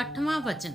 ਅੱਠਵਾਂ ਵਚਨ।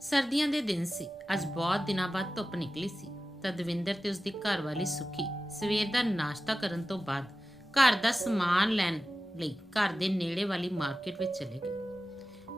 ਸਰਦੀਆਂ ਦੇ ਦਿਨ ਸੀ। ਅੱਜ ਬਹੁਤ ਦਿਨਾਂ ਬਾਅਦ ਧੁੱਪ ਨਿਕਲੀ ਸੀ। ਤਾਂ ਦਵਿੰਦਰ ਤੇ ਉਸਦੀ ਘਰਵਾਲੀ ਸੁਖੀ ਸਵੇਰ ਦਾ ਨਾਸ਼ਤਾ ਕਰਨ ਤੋਂ ਬਾਅਦ ਘਰ ਦਾ ਸਮਾਨ ਲੈਣ ਲਈ ਘਰ ਦੇ ਨੇੜੇ ਵਾਲੀ ਮਾਰਕੀਟ ਵਿੱਚ ਚਲੇ ਗਏ।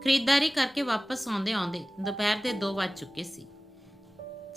ਖਰੀਦਦਾਰੀ ਕਰਕੇ ਵਾਪਸ ਆਉਂਦੇ ਆਉਂਦੇ ਦੁਪਹਿਰ ਦੇ 2 ਵੱਜ ਚੁੱਕੇ ਸੀ।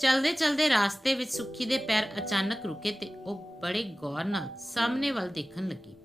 ਚਲਦੇ ਚਲਦੇ ਰਾਸਤੇ ਵਿੱਚ ਸੁੱਖੀ ਦੇ ਪੈਰ ਅਚਾਨਕ ਰੁਕੇ ਤੇ ਉਹ ਬੜੇ ਗੌਰ ਨਾਲ ਸਾਹਮਣੇ ਵੱਲ ਦੇਖਣ ਲੱਗੀ।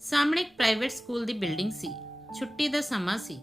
ਸਾਹਮਣੇ ਇੱਕ ਪ੍ਰਾਈਵੇਟ ਸਕੂਲ ਦੀ ਬਿਲਡਿੰਗ ਸੀ। ਛੁੱਟੀ ਦਾ ਸਮਾਂ ਸੀ।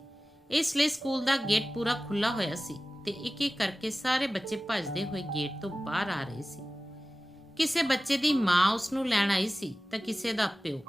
ਇਸ ਲਈ ਸਕੂਲ ਦਾ ਗੇਟ ਪੂਰਾ ਖੁੱਲਾ ਹੋਇਆ ਸੀ ਤੇ ਇੱਕ ਇੱਕ ਕਰਕੇ ਸਾਰੇ ਬੱਚੇ ਭੱਜਦੇ ਹੋਏ ਗੇਟ ਤੋਂ ਬਾਹਰ ਆ ਰਹੇ ਸੀ। ਕਿਸੇ ਬੱਚੇ ਦੀ ਮਾਂ ਉਸ ਨੂੰ ਲੈਣ ਆਈ ਸੀ ਤਾਂ ਕਿਸੇ ਦਾ ਪਿਓ।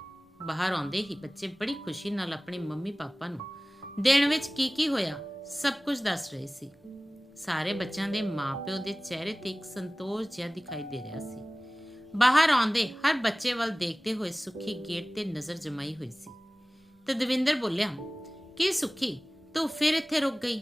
ਬਾਹਰ ਆਉਂਦੇ ਹੀ ਬੱਚੇ ਬੜੀ ਖੁਸ਼ੀ ਨਾਲ ਆਪਣੇ ਮੰਮੀ ਪਾਪਾ ਨੂੰ ਦੇਣ ਵਿੱਚ ਕੀ ਕੀ ਹੋਇਆ, ਸਭ ਕੁਝ ਦੱਸ ਰਹੇ ਸੀ। ਸਾਰੇ ਬੱਚਿਆਂ ਦੇ ਮਾਪਿਓ ਦੇ ਚਿਹਰੇ ਤੇ ਇੱਕ ਸੰਤੋਸ਼ ਜਿਹਾ ਦਿਖਾਈ ਦੇ ਰਿਹਾ ਸੀ। ਬਾਹਰ ਆਉਂਦੇ ਹਰ ਬੱਚੇ ਵੱਲ ਦੇਖਦੇ ਹੋਏ ਸੁਖੀ ਗੇਟ ਤੇ ਨਜ਼ਰ ਜਮਾਈ ਹੋਈ ਸੀ। ਤੇ ਦਵਿੰਦਰ ਬੋਲਿਆ, ਕੀ ਸੁਖੀ ਤੂੰ ਫਿਰ ਇੱਥੇ ਰੁਕ ਗਈ।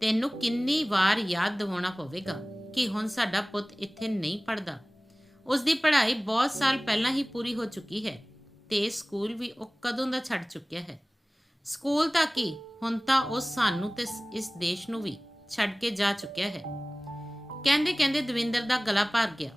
ਤੈਨੂੰ ਕਿੰਨੀ ਵਾਰ ਯਾਦ ਦਿਵਾਉਣਾ ਪਵੇਗਾ ਕਿ ਹੁਣ ਸਾਡਾ ਪੁੱਤ ਇੱਥੇ ਨਹੀਂ ਪੜਦਾ ਉਸ ਦੀ ਪੜ੍ਹਾਈ ਬਹੁਤ ਸਾਲ ਪਹਿਲਾਂ ਹੀ ਪੂਰੀ ਹੋ ਚੁੱਕੀ ਹੈ ਤੇ ਸਕੂਲ ਵੀ ਉਹ ਕਦੋਂ ਦਾ ਛੱਡ ਚੁੱਕਿਆ ਹੈ। ਸਕੂਲ ਤਾਂ ਕੀ, ਹੁਣ ਤਾਂ ਉਹ ਸਾਨੂੰ ਤੇ ਇਸ ਦੇਸ਼ ਨੂੰ ਵੀ ਛੱਡ ਕੇ ਜਾ ਚੁੱਕਿਆ ਹੈ। ਕਹਿੰਦੇ ਕਹਿੰਦੇ ਦਵਿੰਦਰ ਦਾ ਗਲਾ ਭਰ ਗਿਆ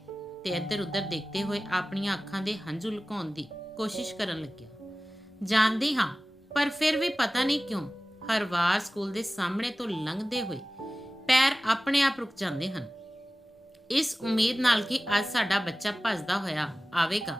ਤੇ ਇੱਧਰ ਉੱਧਰ ਦੇਖਦੇ ਹੋਏ ਆਪਣੀਆਂ ਅੱਖਾਂ ਦੇ ਹੰਝੂ ਲੁਕਾਉਣ ਦੀ ਕੋਸ਼ਿਸ਼ ਕਰਨ ਲੱਗਿਆ। ਜਾਣਦੀ ਹਾਂ, ਪਰ ਫਿਰ ਵੀ ਪਤਾ ਨਹੀਂ ਕਿਉਂ ਹਰ ਵਾਰ ਸਕੂਲ ਦੇ ਸਾਹਮਣੇ ਤੋਂ ਲੰਘਦੇ ਹੋਏ ਪੈਰ ਆਪਣੇ ਆਪ ਰੁਕ ਜਾਂਦੇ ਹਨ। ਇਸ ਉਮੀਦ ਨਾਲ ਕਿ ਅੱਜ ਸਾਡਾ ਬੱਚਾ ਭੱਜਦਾ ਹੋਇਆ ਆਵੇਗਾ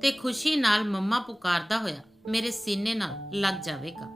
ਤੇ ਖੁਸ਼ੀ ਨਾਲ ਮੰਮਾ ਪੁਕਾਰਦਾ ਹੋਇਆ ਮੇਰੇ ਸੀਨੇ ਨਾਲ ਲੱਗ ਜਾਵੇਗਾ।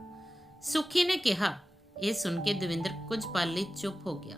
ਸੁਖੀ ਨੇ ਕਿਹਾ, ਇਹ ਸੁਣ ਕੇ ਦਵਿੰਦਰ ਕੁਝ ਪਲ ਲਈ ਚੁੱਪ ਹੋ ਗਿਆ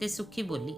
ਤੇ ਸੁਖੀ ਬੋਲੀ,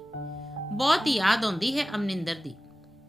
ਬਹੁਤ ਯਾਦ ਆਉਂਦੀ ਹੈ ਅਮਨਿੰਦਰ ਦੀ,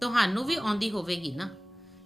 ਤੁਹਾਨੂੰ ਵੀ ਆਉਂਦੀ ਹੋਵੇਗੀ ਨਾ?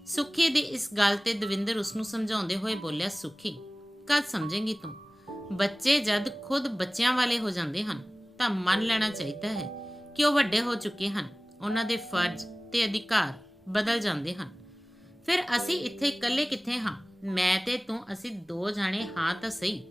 ਸੁਖੀ ਦੀ ਇਸ ਗੱਲ ਤੇ ਦਵਿੰਦਰ ਉਸ ਨੂੰ ਸਮਝਾਉਂਦੇ ਹੋਏ ਬੋਲਿਆ, ਸੁਖੀ ਕੱਲ ਸਮਝੇਂਗੀ ਤੂੰ? ਬੱਚੇ ਜਦ ਖੁਦ ਬੱਚਿਆਂ ਵਾਲੇ ਹੋ ਜਾਂਦੇ ਹਨ, ਤਾਂ ਮੰਨ ਲੈਣਾ ਚਾਹੀਦਾ ਹੈ ਕਿ ਉਹ ਵੱਡੇ ਹੋ ਚੁੱਕੇ ਹਨ। ਉਹਨਾਂ ਦੇ ਫਰਜ਼ ਤੇ ਅਧਿਕਾਰ ਬਦਲ ਜਾਂਦੇ ਹਨ। ਫਿਰ ਅਸੀਂ ਇੱਥੇ ਇਕੱਲੇ ਕਿੱਥੇ ਹਾਂ? ਮੈਂ ਤੇ ਤੂੰ, ਅਸੀਂ ਦੋ ਜਾਣੇ ਹਾਂ ਤਾਂ ਸਹੀ।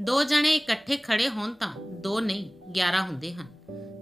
ਦੋ ਜਣੇ ਇਕੱਠੇ ਖੜੇ ਹੋਣ ਤਾਂ ਦੋ ਨਹੀਂ 11 ਹੁੰਦੇ ਹਨ।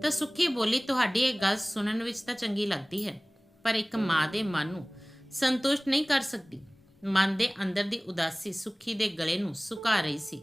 ਤਾਂ ਸੁੱਖੀ ਬੋਲੀ ਤੁਹਾਡੀ ਇਹ ਗੱਲ ਸੁਣਨ ਵਿੱਚ ਤਾਂ ਚੰਗੀ ਲੱਗਦੀ ਹੈ, ਪਰ ਇੱਕ ਮਾਂ ਦੇ ਮਨ ਨੂੰ ਸੰਤੁਸ਼ਟ ਨਹੀਂ ਕਰ ਸਕਦੀ। ਮਨ ਦੇ ਅੰਦਰ ਦੀ ਉਦਾਸੀ ਸੁੱਖੀ ਦੇ ਗਲੇ ਨੂੰ ਸੁਕਾ ਰਹੀ ਸੀ।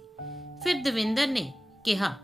ਫਿਰ ਦਵਿੰਦਰ ਨੇ ਕਿਹਾ,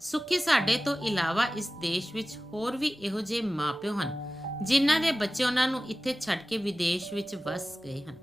ਸੁੱਖੀ ਸਾਡੇ ਤੋਂ ਇਲਾਵਾ ਇਸ ਦੇਸ਼ ਵਿੱਚ ਹੋਰ ਵੀ ਇਹੋ ਜਿਹੇ ਮਾਪਿਓ ਹਨ, ਜਿਨ੍ਹਾਂ ਦੇ ਬੱਚੇ ਉਹਨਾਂ ਨੂੰ ਇੱਥੇ ਛੱਡ ਕੇ ਵਿਦੇਸ਼ ਵਿੱਚ ਵਸ ਗਏ ਹਨ।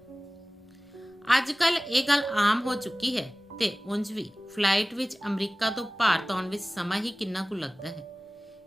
ਅੱਜ ਕੱਲ ਇਹ ਗੱਲ ਆਮ ਹੋ ਚੁੱਕੀ ਹੈ ਤੇ ਉਂਝ ਵੀ ਫਲਾਈਟ ਵਿੱਚ ਅਮਰੀਕਾ ਤੋਂ ਭਾਰਤ ਆਉਣ ਵਿੱਚ ਸਮਾਂ ਹੀ ਕਿੰਨਾ ਕੁ ਲੱਗਦਾ ਹੈ।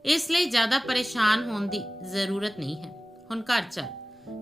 ਇਸ ਲਈ ਜ਼ਿਆਦਾ ਪਰੇਸ਼ਾਨ ਹੋਣ ਦੀ ਜ਼ਰੂਰਤ ਨਹੀਂ ਹੈ। ਹੁਣ ਘਰ ਚੱਲ।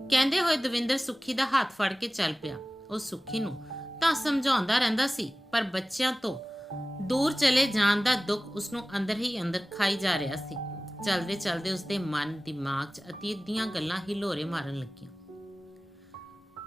ਕਹਿੰਦੇ ਹੋਏ ਦਵਿੰਦਰ ਸੁੱਖੀ ਦਾ ਹੱਥ ਫੜ ਕੇ ਚੱਲ ਪਿਆ। ਉਹ ਸੁੱਖੀ ਨੂੰ ਤਾਂ ਸਮਝਾਉਂਦਾ ਰਹਿੰਦਾ ਸੀ ਪਰ ਬੱਚਿਆਂ ਤੋਂ ਦੂਰ ਚਲੇ ਜਾਣ ਦਾ ਦੁੱਖ ਉਸ ਨੂੰ ਅੰਦਰ ਹੀ ਅੰਦਰ ਖਾਈ ਜਾ ਰਿਹਾ ਸੀ। ਚਲਦੇ ਚਲਦੇ ਉਸਦੇ ਮਨ, ਦਿਮਾਗ 'ਚ ਅਤੀਤ ਦੀਆਂ ਗੱਲਾਂ ਹੀ ਲੋਰੇ ਮਾਰਨ ਲੱਗੀਆਂ।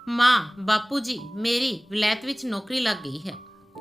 ਮਾਂ, ਬਾਪੂ ਜੀ, ਮੇਰੀ ਵਿਲਾਇਤ ਵਿੱਚ ਨੌਕਰੀ ਲੱਗ ਗਈ ਹੈ।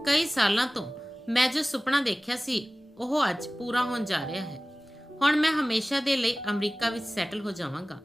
ਕਈ ਸਾਲਾਂ ਤੋਂ ਮੈਂ ਜੋ ਸੁਪਨਾ ਦੇਖਿਆ ਸੀ, ਉਹ ਅੱਜ ਪੂਰਾ ਹੋਣ ਜਾ ਰਿਹਾ ਹੈ। ਹੁਣ ਮੈਂ ਹਮੇਸ਼ਾ ਦੇ ਲਈ ਅਮਰੀਕਾ ਵਿੱਚ ਸੈਟਲ ਹੋ ਜਾਵਾਂਗਾ।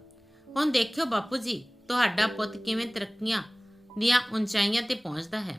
ਹੁਣ ਦੇਖਿਓ ਬਾਪੂ ਜੀ, ਤੁਹਾਡਾ ਪੁੱਤ ਕਿਵੇਂ ਤਰੱਕੀਆਂ ਦੀਆਂ ਉਚਾਈਆਂ ਤੇ ਪਹੁੰਚਦਾ ਹੈ।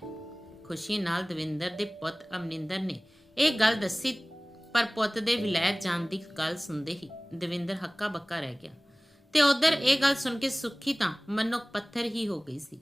ਖੁਸ਼ੀ ਨਾਲ ਦਵਿੰਦਰ ਦੇ ਪੁੱਤ ਅਮਨਿੰਦਰ ਨੇ ਇਹ ਗੱਲ ਦੱਸੀ, ਪਰ ਪੁੱਤ ਦੇ ਵਿਲਾਇਤ ਜਾਣ ਦੀ ਗੱਲ ਸੁਣਦੇ ਹੀ ਦਵਿੰਦਰ ਹੱਕਾ ਬੱਕਾ ਰਹਿ ਗਿਆ। ਤੇ ਉਧਰ ਇਹ ਗੱਲ ਸੁਣ ਕੇ ਸੁੱਖੀ ਤਾਂ ਮਨੋ ਪੱਥਰ ਹੀ ਹੋ ਗਈ ਸੀ।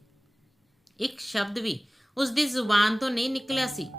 ਇੱਕ ਸ਼ਬਦ ਵੀ ਉਸ ਦੀ ਜ਼ੁਬਾਨ ਤੋਂ ਨਹੀਂ ਨਿਕਲਿਆ ਸੀ।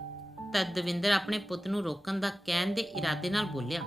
ਤਦ ਦਵਿੰਦਰ ਆਪਣੇ ਪੁੱਤ ਨੂੰ ਰੋਕਣ ਦਾ ਕਹਿਣ ਦੇ ਇਰਾਦੇ ਨਾਲ ਬੋਲਿਆ,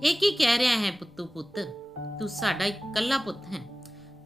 ਇਹ ਕੀ ਕਹਿ ਰਿਹਾ ਹੈ ਪੁੱਤੂ ਪੁੱਤ? ਤੂੰ ਸਾਡਾ ਇਕੱਲਾ ਪੁੱਤ ਹੈ।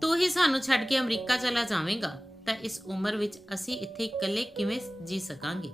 ਤੂੰ ਹੀ ਸਾਨੂੰ ਛੱਡ ਕੇ ਅਮਰੀਕਾ ਚਲਾ ਜਾਵੇਂਗਾ। ਤਾਂ ਇਸ ਉਮਰ ਵਿੱਚ ਅਸੀਂ ਇੱਥੇ ਇਕੱਲੇ ਕਿਵੇਂ ਜੀ ਸਕਾਂਗੇ?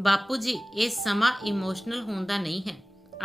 ਬਾਪੂ ਜੀ, ਇਹ ਸਮਾਂ ਇਮੋਸ਼ਨਲ ਹੋਣ ਦਾ ਨਹੀਂ ਹੈ।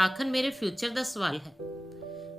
ਆਖਰ ਮੇਰੇ ਫਿਊਚਰ ਦਾ ਸਵਾਲ ਹੈ।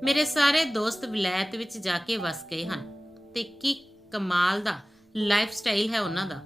ਮੇਰੇ ਸਾਰੇ ਦੋਸਤ ਵਿਲਾਇਤ ਵਿੱਚ ਜਾ ਕੇ ਵਸ ਗਏ ਹਨ ਤੇ ਕੀ ਕਮਾਲ ਦਾ ਲਾਈਫ ਸਟਾਈਲ ਹੈ ਉਹਨਾਂ ਦਾ।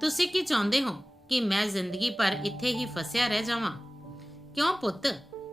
ਤੁਸੀਂ ਕੀ ਚਾਹੁੰਦੇ ਹੋ ਕਿ ਮੈਂ ਜ਼ਿੰਦਗੀ ਭਰ ਇੱਥੇ ਹੀ ਫਸਿਆ ਰਹਿ ਜਾਵਾਂ? ਕਿਉਂ ਪੁੱਤ?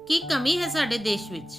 ਕੀ ਕਮੀ ਹੈ ਸਾਡੇ ਦੇਸ਼ ਵਿੱਚ?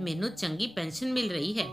ਮੈਨੂੰ ਚੰਗੀ ਪੈਨਸ਼ਨ ਮਿਲ ਰਹੀ ਹੈ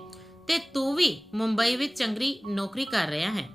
ਤੇ ਤੂੰ ਵੀ ਮੁੰਬਈ ਵਿੱਚ ਚੰਗੀ ਨੌਕਰੀ ਕਰ ਰਿਹਾ ਹੈ।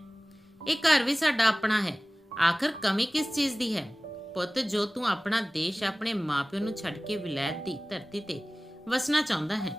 ਇਹ ਘਰ ਵੀ ਸਾਡਾ ਆਪਣਾ ਹੈ। ਆਖਰ ਕਮੀ ਕਿਸ ਚੀਜ਼ ਦੀ ਹੈ? ਪੁੱਤ, ਜੋ ਤੂੰ ਆਪਣਾ ਦੇਸ਼ ਆਪਣੇ ਮਾਪਿਆਂ ਨੂੰ ਛੱਡ ਕੇ ਵਿਲਾਇਤ ਦੀ ਧਰਤੀ ਤੇ ਵਸਣਾ ਚਾਹੁੰਦਾ ਹੈ,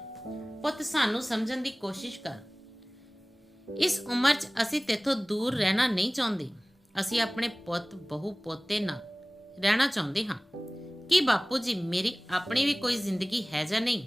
ਪੁੱਤ, ਸਾਨੂੰ ਸਮਝਣ ਦੀ ਕੋਸ਼ਿਸ਼ ਕਰ। ਇਸ ਉਮਰ 'ਚ ਅਸੀਂ ਤੇਥੋਂ ਦੂਰ ਰਹਿਣਾ ਨਹੀਂ ਚਾਹੁੰਦੇ। ਅਸੀਂ ਆਪਣੇ ਪੁੱਤ, ਬਹੂ, ਪੋਤੇ ਨਾਲ ਰਹਿਣਾ ਚਾਹੁੰਦੇ ਹਾਂ। ਕੀ ਬਾਪੂ ਜੀ ਮੇਰੀ ਆਪਣੀ ਵੀ ਕੋਈ ਜ਼ਿੰਦਗੀ ਹੈ ਜਾਂ ਨਹੀਂ?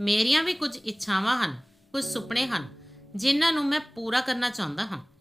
ਮੇਰੀਆਂ ਵੀ ਕੁਝ ਇੱਛਾਵਾਂ ਹਨ, ਕੁਝ ਸੁਪਨੇ ਹਨ, ਜਿਨ੍ਹਾਂ ਨੂੰ ਮੈਂ ਪੂਰਾ ਕਰਨਾ ਚਾਹੁੰਦਾ ਹਾਂ।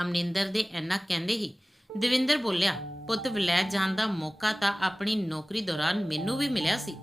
ਅਮਨਿੰਦਰ ਦੇ ਐਨਾ ਕਹਿੰਦੇ ਹੀ ਦਵਿੰਦਰ ਬੋਲਿਆ, ਪੁੱਤ ਵਿਲੈਤ ਜਾਣ ਦਾ ਮੌਕਾ ਤਾਂ ਆਪਣੀ ਨੌਕਰੀ ਦੌਰਾਨ ਮੈਨੂੰ ਵੀ ਮਿਲਿਆ ਸੀ,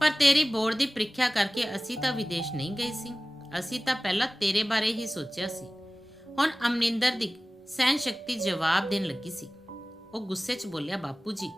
ਪਰ ਤੇਰੀ ਬੋਰਡ ਦੀ ਪ੍ਰੀਖਿਆ ਕਰਕੇ ਅਸੀਂ ਤਾਂ ਵਿਦੇਸ਼ ਨਹੀਂ ਗਏ ਸੀ। ਅਸੀਂ ਤਾਂ ਪਹਿਲਾਂ ਤੇਰੇ ਬਾਰੇ ਹੀ ਸੋਚਿਆ ਸੀ। ਹੁਣ ਅਮਨਿੰਦਰ ਦੀ ਸਹਿਨ ਸ਼ਕਤੀ ਜਵਾਬ ਦੇਣ ਲੱਗੀ ਸੀ। ਉਹ ਗੁੱਸੇ 'ਚ ਬੋਲਿਆ, ਬਾਪੂ ਜੀ,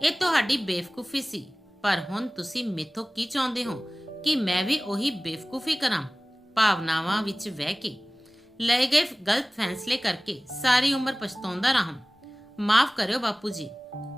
ਇਹ ਤੁਹਾਡੀ ਬੇਵਕੂਫੀ ਸੀ, ਪਰ ਹੁਣ ਤੁਸੀਂ ਮੇਥੋਂ ਕੀ ਚਾਹੁੰਦੇ ਹੋ? ਕਿ ਮੈਂ ਵੀ ਉਹੀ ਬੇਵਕੂਫੀ ਕਰਾਂ? ਭਾਵਨਾਵਾਂ ਵਿੱਚ ਵਹਿ ਕੇ ਲਏ ਗਏ ਗਲਤ ਫੈਸਲੇ ਕਰਕੇ ਸਾਰੀ ਉਮਰ ਪਛਤਾਉਂਦਾ ਰਹਾਂ। ਮਾਫ ਕਰਿਓ ਬਾਪੂ ਜੀ,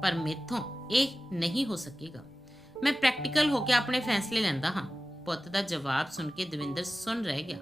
ਪਰ ਮੇਥੋਂ ਇਹ ਨਹੀਂ ਹੋ ਸਕੇਗਾ। ਮੈਂ ਪ੍ਰੈਕਟੀਕਲ ਹੋ ਕੇ ਆਪਣੇ ਫੈਸਲੇ ਲੈਂਦਾ ਹਾਂ। ਪੁੱਤ ਦਾ ਜਵਾਬ ਸੁਣ ਕੇ ਦਵਿੰਦਰ ਸੁਣ ਰਹਿ ਗਿਆ।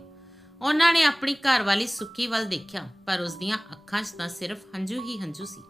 ਉਹਨਾਂ ਨੇ ਆਪਣੀ ਘਰਵਾਲੀ ਸੁੱਖੀ ਵੱਲ ਦੇਖਿਆ, ਪਰ ਉਸ ਦੀਆਂ ਅੱਖਾਂ 'ਚ ਤਾਂ ਸਿਰਫ ਹੰਝੂ ਹੀ ਹੰਝੂ ਸੀ।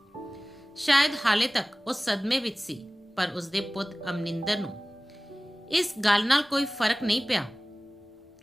ਸ਼ਾਇਦ ਹਾਲੇ ਤੱਕ ਉਹ ਸਦਮੇ ਵਿੱਚ ਸੀ, ਪਰ ਉਸ ਦੇ ਪੁੱਤ ਅਮਨਿੰਦਰ ਨੂੰ ਇਸ ਗੱਲ ਨਾਲ ਕੋਈ ਫ਼ਰਕ ਨਹੀਂ ਪਿਆ।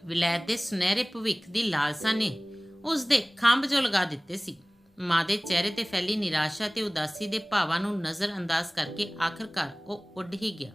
ਵਿਲਾਇਤ ਦੇ ਸੁਨਹਿਰੇ ਭਵਿੱਖ ਦੀ ਲਾਲਸਾ ਨੇ ਉਸ ਦੇ ਖੰਭ ਜੋ ਲਗਾ ਦਿੱਤੇ ਸੀ। ਮਾਂ ਦੇ ਚਿਹਰੇ ਤੇ ਫੈਲੀ ਨਿਰਾਸ਼ਾ ਤੇ ਉਦਾਸੀ ਦੇ ਭਾਵਾਂ ਨੂੰ ਨਜ਼ਰ ਅੰਦਾਜ਼ ਕਰਕੇ ਆਖਰਕਾਰ ਉਹ ਉੱਡ ਹੀ ਗਿਆ।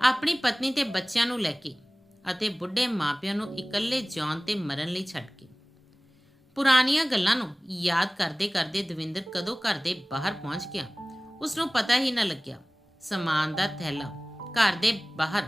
ਆਪਣੀ ਪਤਨੀ ਤੇ ਬੱਚਿਆਂ ਨੂੰ ਲੈ ਕੇ ਅਤੇ ਬੁੱਢੇ ਮਾਪਿਆਂ ਨੂੰ ਇਕੱਲੇ ਜਿਉਣ ਤੇ ਮਰਨ ਲਈ ਛੱਡ ਕੇ। ਪੁਰਾਣੀਆਂ ਗੱਲਾਂ ਨੂੰ ਯਾਦ ਕਰਦੇ ਕਰਦੇ ਦਵਿੰਦਰ ਕਦੋਂ ਘਰ ਦੇ ਬਾਹਰ ਪਹੁੰਚ ਗਿਆ। ਉਸ ਨੂੰ ਪਤਾ ਹੀ ਨਾ ਲੱਗਿਆ। ਸਮਾਨ ਦਾ ਥੈਲਾ ਘਰ ਦੇ ਬਾਹਰ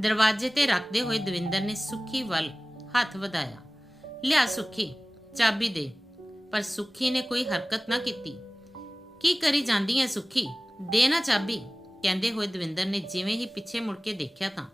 ਦਰਵਾਜ਼ੇ ਤੇ ਰੱਖਦੇ ਹੋਏ ਦਵਿੰਦਰ ਨੇ ਸੁੱਖੀ ਵੱਲ ਹੱਥ ਵਧਾਇਆ। ਲਿਆ ਸੁੱਖੀ ਚਾਬੀ ਦੇ। ਪਰ ਸੁੱਖੀ ਨੇ ਕੋਈ ਹਰਕਤ ਨਾ ਕੀਤੀ। ਕੀ ਕਰੀ ਜਾਂਦੀ ਐ ਸੁੱਖੀ? ਦੇ ਨਾ ਚਾਬੀ। ਕਹਿੰਦੇ ਹੋਏ ਦਵਿੰਦਰ ਨੇ ਜਿਵੇਂ ਹੀ ਪਿੱਛੇ ਮੁੜ ਕੇ ਦੇਖਿਆ ਤਾਂ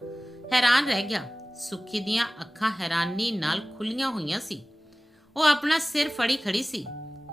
ਹੈਰਾਨ ਰਹਿ ਗਿਆ। ਸੁੱਖੀ ਦੀਆਂ ਅੱਖਾਂ ਹੈਰਾਨੀ ਨਾਲ ਖੁੱਲੀਆਂ ਹੋਈਆਂ ਸੀ। ਉਹ ਆਪਣਾ ਸਿਰ ਫੜੀ ਖੜੀ ਸੀ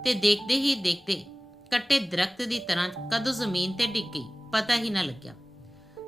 ਤੇ ਦੇਖਦੇ ਹੀ ਦੇਖਦੇ ਕੱਟੇ ਦਰਖਤ ਦੀ ਤਰ੍ਹਾਂ ਕਦੋਂ ਜ਼ਮੀਨ ਤੇ ਡਿੱਗ ਗਈ। ਪਤਾ ਹੀ ਨਾ ਲੱਗਿਆ।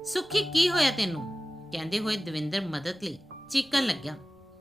ਸੁੱਖੀ, ਕੀ ਹੋਇਆ ਤੈਨੂੰ? ਕਹਿੰਦੇ ਹੋਏ ਦਵਿੰਦਰ ਮਦਦ ਲਈ ਚੀਕਣ ਲੱਗਿਆ।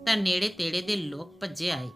ਤਾਂ ਨੇੜੇ ਤੇੜੇ ਦੇ ਲੋਕ ਭੱਜੇ ਆਏ।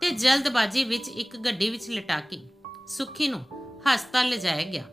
ਤੇ ਜਲਦਬਾਜ਼ੀ ਵਿੱਚ ਇੱਕ ਗੱਡੀ ਵਿੱਚ ਲਟਾ ਕੇ ਸੁੱਖੀ ਨੂੰ ਹਸਪਤਾਲ ਲਿਜਾਇਆ ਗਿਆ।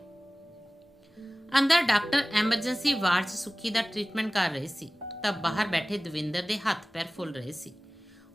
ਅੰਦਰ ਡਾਕਟਰ ਐਮਰਜੈਂਸੀ ਵਾਰਡ 'ਚ ਸੁੱਖੀ ਦਾ ਟ੍ਰੀਟਮੈਂਟ ਕਰ ਰਹੇ ਸੀ, ਤਾਂ ਬਾਹਰ ਬੈਠੇ ਦਵਿੰਦਰ ਦੇ ਹੱਥ ਪੈਰ ਫੁੱਲ ਰਹੇ ਸੀ।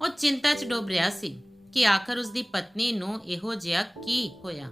ਉਹ ਚਿੰਤਾ 'ਚ ਡੁੱਬ ਰਿਹਾ ਸੀ ਕਿ ਆਖਰ ਉਸ ਦੀ ਪਤਨੀ ਨੂੰ ਇਹੋ ਜਿਹਾ ਕੀ ਹੋਇਆ,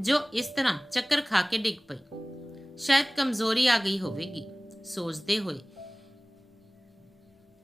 ਜੋ ਇਸ ਤਰ੍ਹਾਂ ਚੱਕਰ ਖਾ ਕੇ ਡਿੱਗ ਪਈ। ਸ਼ਾਇਦ ਕਮਜ਼ੋਰੀ ਆ ਗਈ ਹੋਵੇਗੀ, ਸੋਚਦੇ ਹੋਏ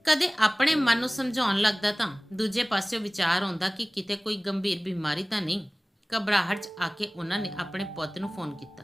ਕਦੇ ਆਪਣੇ ਮਨ ਨੂੰ ਸਮਝਾਉਣ ਲੱਗਦਾ ਤਾਂ ਦੂਜੇ ਪਾਸੇ ਵਿਚਾਰ ਆਉਂਦਾ ਕਿ ਕਿਤੇ ਕੋਈ ਗੰਭੀਰ ਬਿਮਾਰੀ ਤਾਂ ਨਹੀਂ। ਘਬਰਾਹਟ 'ਚ ਆ ਕੇ ਉਹਨਾਂ ਨੇ ਆਪਣੇ ਪੁੱਤ ਨੂੰ ਫੋਨ ਕੀਤਾ।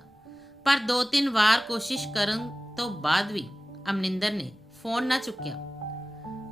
ਪਰ ਦੋ ਤਿੰਨ ਵਾਰ ਕੋਸ਼ਿਸ਼ ਕਰਨ ਤੋਂ ਬਾਅਦ ਵੀ ਅਮਨਿੰਦਰ ਨੇ ਫੋਨ ਨਾ ਚੁੱਕਿਆ।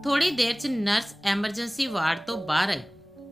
ਥੋੜੀ ਦੇਰ 'ਚ ਨਰਸ ਐਮਰਜੈਂਸੀ ਵਾਰਡ ਤੋਂ ਬਾਹਰ ਆਈ।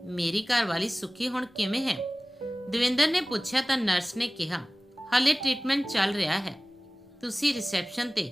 ਮੇਰੀ ਘਰਵਾਲੀ ਸੁਖੀ ਹੁਣ ਕਿਵੇਂ ਹੈ? ਦਵਿੰਦਰ ਨੇ ਪੁੱਛਿਆ ਤਾਂ ਨਰਸ ਨੇ ਕਿਹਾ, ਹਾਲੇ ਟ੍ਰੀਟਮੈਂਟ ਚੱਲ ਰਿਹਾ ਹੈ। ਤੁਸੀਂ ਰਿਸੈਪਸ਼ਨ ਤੇ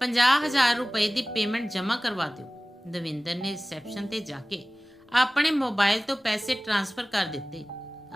50000 ਰੁਪਏ ਦੀ ਪੇਮੈਂਟ ਜਮ੍ਹਾਂ ਕਰਵਾ ਦਿਓ। ਦਵਿੰਦਰ ਨੇ ਰਿਸੈਪਸ਼ਨ ਤੇ ਜਾ ਕੇ ਆਪਣੇ ਮੋਬਾਈਲ ਤੋਂ ਪੈਸੇ ਟ੍ਰਾਂਸਫਰ ਕਰ ਦਿੱਤੇ।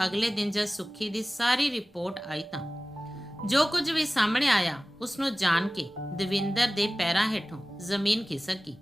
ਅਗਲੇ ਦਿਨ ਜਦ ਸੁਖੀ ਦੀ ਸਾਰੀ ਰਿਪੋਰਟ ਆਈ ਤਾਂ ਜੋ ਕੁਝ ਵੀ ਸਾਹਮਣੇ ਆਇਆ ਉਸ ਨੂੰ ਜਾਣ ਕੇ ਦਵਿੰਦਰ ਦੇ ਪੈਰਾਂ ਹੇਠੋਂ ਜ਼ਮੀਨ ਖਿਸਕ ਗਈ।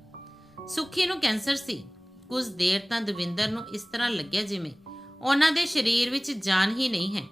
ਸੁਖੀ ਨੂੰ ਕੈਂਸਰ ਸੀ। ਕੁਝ ਦੇਰ ਤਾਂ ਦਵਿੰਦਰ ਨੂੰ ਇਸ ਤਰ੍ਹਾਂ ਲੱਗਿਆ ਜਿਵੇਂ ਉਹਨਾਂ ਦੇ ਸਰੀਰ ਵਿੱਚ ਜਾਨ ਹੀ ਨਹੀਂ ਹੈ,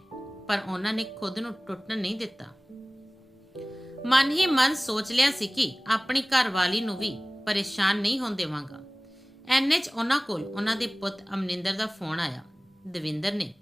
ਪਰ ਉਹਨਾਂ ਨੇ ਖੁਦ ਨੂੰ ਟੁੱਟਣ ਨਹੀਂ ਦਿੱਤਾ। ਮਨ ਹੀ ਮਨ ਸੋਚ ਲਿਆ ਸੀ ਕਿ ਆਪਣੀ ਘਰਵਾਲੀ ਨੂੰ ਵੀ ਪਰੇਸ਼ਾਨ ਨਹੀਂ ਹੋਣ ਦੇਵਾਂਗਾ। ਐਨੇ 'ਚ ਉਹਨਾਂ ਕੋਲ ਉਹਨਾਂ ਦੇ ਪੁੱਤ ਅਮਨਿੰਦਰ ਦਾ ਫੋਨ ਆਇਆ। ਦਵਿੰਦਰ ਨੇ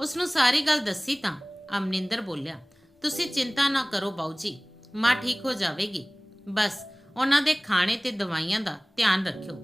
ਉਸ ਨੂੰ ਸਾਰੀ ਗੱਲ ਦੱਸੀ ਤਾਂ ਅਮਨਿੰਦਰ ਬੋਲਿਆ, ਤੁਸੀਂ ਚਿੰਤਾ ਨਾ ਕਰੋ ਬਾਊ ਜੀ ਮਾਂ ਠੀਕ ਹੋ ਜਾਵੇਗੀ। ਬਸ ਉਹਨਾਂ ਦੇ ਖਾਣੇ ਤੇ ਦਵਾਈਆਂ ਦਾ ਧਿਆਨ ਰੱਖਿਓ।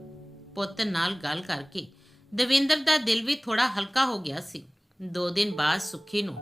ਪੁੱਤ ਨਾਲ ਗੱਲ ਕਰਕੇ ਦਵਿੰਦਰ ਦਾ ਦਿਲ ਵੀ ਥੋੜਾ ਹਲਕਾ ਹੋ ਗਿਆ ਸੀ। ਦੋ ਦਿਨ ਬਾਅਦ ਸੁਖੀ ਨੂੰ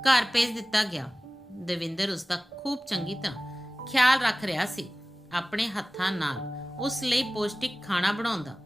ਘਰ ਭੇਜ ਦਿੱਤਾ ਗਿਆ। ਦਵਿੰਦਰ ਉਸ ਦਾ ਖੂਬ ਚੰਗੀ ਤਰ੍ਹਾਂ ਖਿਆਲ ਰੱਖ ਰਿਹਾ ਸੀ ਆਪਣੇ ਹੱਥਾਂ ਨਾਲ ਉਸ ਲਈ ਪੌਸ਼ਟਿਕ ਖਾਣਾ ਬਣਾਉਂਦਾ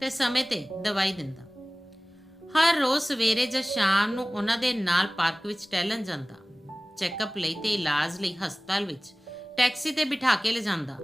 ਤੇ ਸਮੇਂ ਤੇ ਦਵਾਈ ਦਿੰਦਾ। ਹਰ ਰੋਜ਼ ਸਵੇਰੇ ਜਾਂ ਸ਼ਾਮ ਨੂੰ ਉਹਨਾਂ ਦੇ ਨਾਲ ਪਾਰਕ ਵਿੱਚ ਟਹਿਲਣ ਜਾਂਦਾ, ਚੈੱਕਅਪ ਲਈ ਤੇ ਇਲਾਜ ਲਈ ਹਸਪਤਾਲ ਵਿੱਚ ਟੈਕਸੀ ਤੇ ਬਿਠਾ ਕੇ ਲਿਜਾਂਦਾ।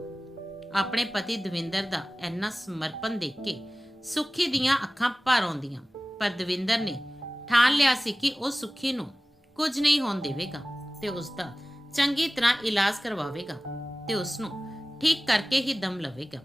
ਆਪਣੇ ਪਤੀ ਦਵਿੰਦਰ ਦਾ ਇੰਨਾ ਸਮਰਪਣ ਦੇਖ ਕੇ ਸੁਖੀ ਦੀਆਂ ਅੱਖਾਂ ਭਰ ਆਉਂਦੀਆਂ, ਪਰ ਦਵਿੰਦਰ ਨੇ ਠਾਣ ਲਿਆ ਸੀ ਕਿ ਉਹ ਸੁਖੀ ਨੂੰ ਕੁਝ ਨਹੀਂ ਹੋਣ ਦੇਵੇਗਾ। ਤੇ ਉਸ ਦਾ ਚੰਗੀ ਤਰ੍ਹਾਂ ਇਲਾਜ ਕਰਵਾਵੇਗਾ ਤੇ ਉਸ ਨੂੰ ਠੀਕ ਕਰਕੇ ਹੀ ਦਮ ਲਵੇਗਾ।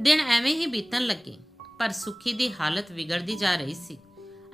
ਦਿਨ ਐਵੇਂ ਹੀ ਬੀਤਣ ਲੱਗੇ, ਪਰ ਸੁਖੀ ਦੀ ਹਾਲਤ ਵਿਗੜਦੀ ਜਾ ਰਹੀ ਸੀ।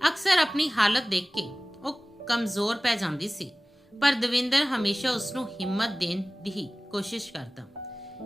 ਅਕਸਰ ਆਪਣੀ ਹਾਲਤ ਦੇਖ ਕੇ ਉਹ ਕਮਜ਼ੋਰ ਪੈ ਜਾਂਦੀ ਸੀ, ਪਰ ਦਵਿੰਦਰ ਹਮੇਸ਼ਾ ਉਸ ਨੂੰ ਹਿੰਮਤ ਦੇਣ ਦੀ ਕੋਸ਼ਿਸ਼ ਕਰਦਾ।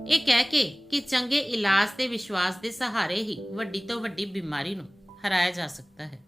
ਇਹ ਕਹਿ ਕੇ ਕਿ ਚੰਗੇ ਇਲਾਜ ਤੇ ਵਿਸ਼ਵਾਸ ਦੇ ਸਹਾਰੇ ਹੀ ਵੱਡੀ ਤੋਂ ਵੱਡੀ ਬਿਮਾਰੀ ਨੂੰ ਹਰਾਇਆ ਜਾ ਸਕਦਾ ਹੈ।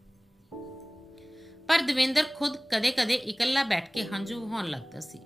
ਪਰ ਦਵਿੰਦਰ ਖੁਦ ਕਦੇ-ਕਦੇ ਇਕੱਲਾ ਬੈਠ ਕੇ ਹੰਝੂ ਵਹਾਉਣ ਲੱਗਦਾ ਸੀ।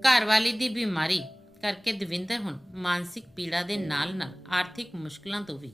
ਘਰਵਾਲੀ ਦੀ ਬਿਮਾਰੀ ਕਰਕੇ ਦਵਿੰਦਰ ਹੁਣ ਮਾਨਸਿਕ ਪੀੜਾ ਦੇ ਨਾਲ-ਨਾਲ ਆਰਥਿਕ ਮੁਸ਼ਕਲਾਂ ਤੋਂ ਵੀ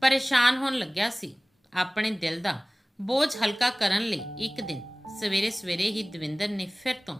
ਪਰੇਸ਼ਾਨ ਹੋਣ ਲੱਗਿਆ ਸੀ। ਆਪਣੇ ਦਿਲ ਦਾ ਬੋਝ ਹਲਕਾ ਕਰਨ ਲਈ ਇੱਕ ਦਿਨ ਸਵੇਰੇ ਸਵੇਰੇ ਹੀ ਦਵਿੰਦਰ ਨੇ ਫਿਰ ਤੋਂ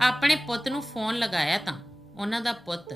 ਆਪਣੇ ਪੁੱਤ ਨੂੰ ਫੋਨ ਲਗਾਇਆ ਤਾਂ ਉਹਨਾਂ ਦਾ ਪੁੱਤ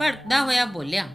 ਭੜਕਦਾ ਹੋਇਆ ਬੋਲਿਆ,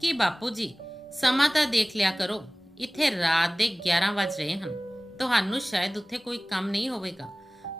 ਕਿ ਬਾਪੂ ਜੀ, ਸਮਾਂ ਤਾਂ ਦੇਖ ਲਿਆ ਕਰੋ, ਇੱਥੇ ਰਾਤ ਦੇ 11 ਵਜ ਰਹੇ ਹਨ। ਤੁਹਾਨੂੰ ਸ਼ਾਇਦ ਉੱਥੇ ਕੋਈ ਕੰਮ ਨਹੀਂ ਹੋਵੇਗਾ।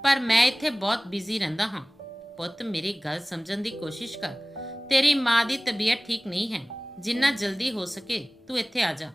ਪਰ ਮੈਂ ਇੱਥੇ ਬਹੁਤ ਬਿਜ਼ੀ ਰਹਿੰਦਾ ਹਾਂ। ਪੁੱਤ, ਮੇਰੀ ਗੱਲ ਸਮਝਣ ਦੀ ਕੋਸ਼ਿਸ਼ ਕਰ। ਤੇਰੀ ਮਾਂ ਦੀ ਤਬੀਅਤ ਠੀਕ ਨਹੀਂ ਹੈ। ਜਿੰਨਾ ਜਲਦੀ ਹੋ ਸਕੇ ਤੂੰ ਇੱਥੇ ਆ ਜਾ।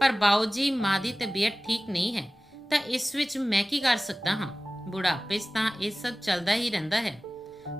ਪਰ ਬਾਊ ਜੀ ਮਾਂ ਦੀ ਤਬੀਅਤ ਠੀਕ ਨਹੀਂ ਹੈ, ਤਾਂ ਇਸ ਵਿੱਚ ਮੈਂ ਕੀ ਕਰ ਸਕਦਾ ਹਾਂ? ਬੁਢਾਪੇ 'ਚ ਤਾਂ ਇਹ ਸਭ ਚੱਲਦਾ ਹੀ ਰਹਿੰਦਾ ਹੈ।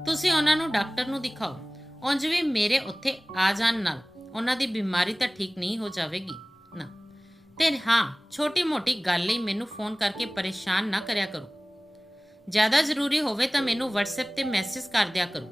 ਤੁਸੀਂ ਉਹਨਾਂ ਨੂੰ ਡਾਕਟਰ ਨੂੰ ਦਿਖਾਓ। ਉਂਝ ਵੀ ਮੇਰੇ ਉੱਥੇ ਆ ਜਾਣ ਨਾਲ ਉਹਨਾਂ ਦੀ ਬਿਮਾਰੀ ਤਾਂ ਠੀਕ ਨਹੀਂ ਹੋ ਜਾਵੇਗੀ। ਨਾ। ਤੇ ਹਾਂ ਛੋਟੀ ਮੋਟੀ ਗੱਲ ਲਈ ਮੈਨੂੰ ਫੋਨ ਕਰਕੇ ਪਰੇਸ਼ਾਨ ਨਾ ਕਰਿਆ ਕਰੋ। ਜ਼ਿਆਦਾ ਜ਼ਰੂਰੀ ਹੋਵੇ ਤਾਂ ਮੈਨੂੰ WhatsApp ਤੇ ਮੈਸੇਜ ਕਰ ਦਿਆ ਕਰੋ।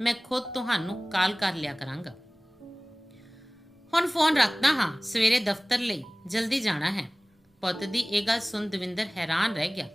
ਮੈਂ ਖੁਦ ਤੁਹਾਨੂੰ ਕਾਲ ਕਰ ਲਿਆ ਕਰਾਂਗਾ। ਹੁਣ ਫੋਨ ਰੱਖਦਾ ਹਾਂ, ਸਵੇਰੇ ਦਫ਼ਤਰ ਲਈ, ਜਲਦੀ ਜਾਣਾ ਹੈ। ਪੁੱਤ ਦੀ ਇਹ ਗੱਲ ਸੁਣ ਦਵਿੰਦਰ ਹੈਰਾਨ ਰਹਿ ਗਿਆ।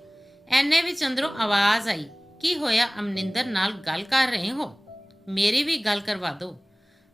ਐਨੇ ਵਿੱਚ ਅੰਦਰੋਂ ਆਵਾਜ਼ ਆਈ, ਕੀ ਹੋਇਆ, ਅਮਨਿੰਦਰ ਨਾਲ ਗੱਲ ਕਰ ਰਹੇ ਹੋ? ਮੇਰੀ ਵੀ ਗੱਲ ਕਰਵਾ ਦਿਓ।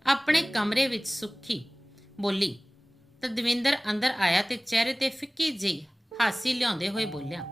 ਆਪਣੇ ਕਮਰੇ ਵਿੱਚ ਸੁੱਖੀ ਬੋਲੀ ਤਾਂ ਦਵਿੰਦਰ ਅੰਦਰ ਆਇਆ ਤੇ ਚਿਹਰੇ ਤੇ ਫਿੱਕੀ ਜਿਹੀ ਹਾਸੀ ਲਿਆਉਂਦੇ ਹੋਏ ਬੋਲਿਆ,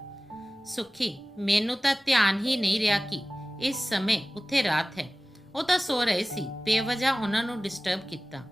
ਸੁਖੀ, ਮੈਨੂੰ ਤਾਂ ਧਿਆਨ ਹੀ ਨਹੀਂ ਰਿਹਾ ਕਿ ਇਸ ਸਮੇਂ ਉੱਥੇ ਰਾਤ ਹੈ। ਉਹ ਤਾਂ ਸੋ ਰਹੇ ਸੀ, ਬੇਵਜ੍ਹਾ ਉਹਨਾਂ ਨੂੰ ਡਿਸਟਰਬ ਕੀਤਾ।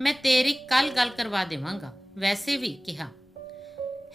ਮੈਂ ਤੇਰੀ ਕੱਲ ਗੱਲ ਕਰਵਾ ਦੇਵਾਂਗਾ। ਵੈਸੇ ਵੀ ਕਿਹਾ।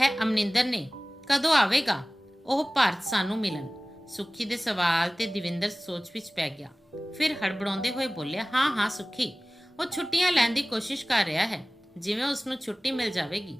ਹੈ ਅਮਨਿੰਦਰ ਨੇ, ਕਦੋਂ ਆਵੇਗਾ? ਉਹ ਭਾਰਤ ਸਾਨੂੰ ਮਿਲਣ। ਸੁਖੀ ਦੇ ਸਵਾਲ ਤੇ ਦਵਿੰਦਰ ਸੋਚ ਵਿੱਚ ਪੈ ਗਿਆ। ਫਿਰ ਹੜਬੜਾਉਂਦੇ ਹੋਏ ਬੋਲਿਆ, ਹਾਂ ਹਾਂ, ਸੁਖੀ, ਉਹ ਛੁੱਟੀਆਂ ਲੈਣ ਦੀ ਕੋਸ਼ਿਸ਼ ਕਰ ਰਿਹਾ ਹੈ। ਜਿਵੇਂ ਉਸ ਨੂੰ ਛੁੱਟੀ ਮਿਲ ਜਾਵੇਗੀ,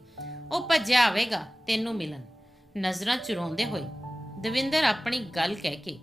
ਉਹ ਭੱਜਿਆ ਆਵੇਗਾ ਤੈਨੂੰ ਮਿਲਣ। ਨਜ਼ਰਾਂ ਚੁਰਾਉਂਦੇ ਹੋਏ ਦਵਿੰਦਰ ਆਪਣੀ ਗੱਲ ਕਹਿ ਕੇ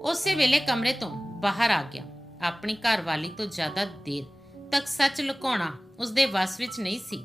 ਉਸੇ ਵੇਲੇ ਕਮਰੇ ਤੋਂ ਬਾਹਰ ਆ ਗਿਆ। ਆਪਣੀ ਘਰਵਾਲੀ ਤੋਂ ਜ਼ਿਆਦਾ ਦੇਰ ਤੱਕ ਸੱਚ ਲੁਕਾਉਣਾ ਉਸਦੇ ਵੱਸ ਵਿੱਚ ਨਹੀਂ ਸੀ।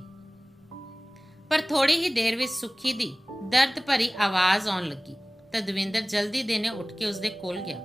ਪਰ ਥੋੜੀ ਹੀ ਦੇਰ ਵਿੱਚ ਸੁੱਖੀ ਦੀ ਦਰਦ ਭਰੀ ਆਵਾਜ਼ ਆਉਣ ਲੱਗੀ ਤਾਂ ਦਵਿੰਦਰ ਜਲਦੀ ਦੇਨੇ ਉੱਠ ਕੇ ਉਸਦੇ ਕੋਲ ਗਿਆ।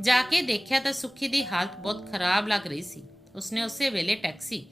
ਜਾ ਕੇ ਦੇਖਿਆ ਤਾਂ ਸੁੱਖੀ ਦੀ ਹਾਲਤ ਬਹੁਤ ਖਰਾਬ ਲੱਗ ਰਹੀ ਸੀ। ਉਸਨੇ ਉਸੇ ਵੇਲੇ ਟੈਕਸੀ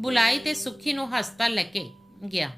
ਬੁਲਾਈ ਤੇ ਸੁੱਖੀ ਨੂੰ ਹਸਪਤਾਲ ਲੈ ਕੇ ਗਿਆ।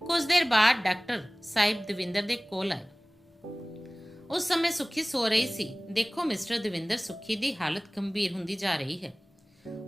ਕੁਝ ਦੇਰ ਬਾਅਦ ਡਾਕਟਰ ਸਾਹਿਬ ਦਵਿੰਦਰ ਦੇ ਕੋਲ ਆਏ। ਉਸ ਸਮੇਂ ਸੁੱਖੀ ਸੋ ਰਹੀ ਸੀ। ਦੇਖੋ ਮਿਸਟਰ ਦਵਿੰਦਰ ਸੁੱਖੀ ਦੀ ਹਾਲਤ ਗੰਭੀਰ ਹੁੰਦੀ ਜਾ ਰਹੀ ਹੈ।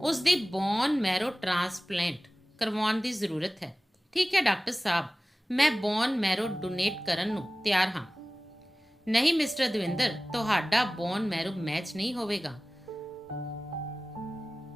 ਉਸ ਦੀ ਬੋਨ ਮੈਰੋ ਟ੍ਰਾਂਸਪਲਾਂਟ ਕਰਵਾਉਣ ਦੀ ਜ਼ਰੂਰਤ ਹੈ। ਠੀਕ ਹੈ ਡਾਕਟਰ ਸਾਹਿਬ, ਮੈਂ ਬੋਨ ਮੈਰੋ ਡੋਨੇਟ ਕਰਨ ਨੂੰ ਤਿਆਰ ਹਾਂ। ਨਹੀਂ ਮਿਸਟਰ ਦਵਿੰਦਰ, ਤੁਹਾਡਾ ਬੋਨ ਮੈਰੋ ਮੈਚ ਨਹੀਂ ਹੋਵੇਗਾ।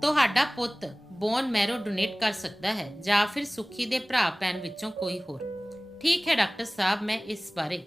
ਤੁਹਾਡਾ ਪੁੱਤ ਬੋਨ ਮੈਰੋ ਡੋਨੇਟ ਕਰ ਸਕਦਾ ਹੈ ਜਾਂ ਫਿਰ ਸੁਖੀ ਦੇ ਭਰਾ ਭੈਣ ਵਿੱਚੋਂ ਕੋਈ ਹੋਰ। ਠੀਕ ਹੈ, ਡਾਕਟਰ ਸਾਹਿਬ, ਮੈਂ ਇਸ ਬਾਰੇ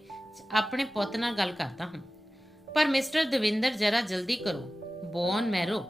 ਆਪਣੇ ਪੁੱਤ ਨਾਲ ਗੱਲ ਕਰਦਾ ਹਾਂ। ਪਰ ਮਿਸਟਰ ਦਵਿੰਦਰ, ਜਰਾ ਜਲਦੀ ਕਰੋ। ਬੋਨ ਮੈਰੋ,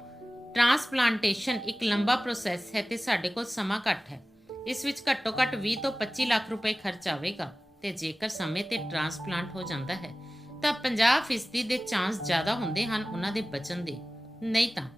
ਟ੍ਰਾਂਸਪਲਾਂਟੇਸ਼ਨ ਇੱਕ ਲੰਬਾ ਪ੍ਰੋਸੈਸ ਹੈ ਤੇ ਸਾਡੇ ਕੋਲ ਸਮਾਂ ਘੱਟ ਹੈ। ਇਸ ਵਿੱਚ ਘੱਟੋ ਘੱਟ 20 ਤੋਂ 25 ਲੱਖ ਰੁਪਏ ਖਰਚ ਆਵੇਗਾ ਤੇ ਜੇਕਰ ਸਮੇਂ ਤੇ ਟ੍ਰਾਂਸਪਲਾਂਟ ਹੋ ਜਾਂਦਾ ਹੈ, ਤਾਂ 50% ਦੇ ਚਾਂਸ ਜ਼ਿਆਦਾ ਹੁੰਦੇ ਹਨ ਉਹਨਾਂ ਦੇ ਬਚਣ ਦੇ। ਨਹੀਂ ਤਾਂ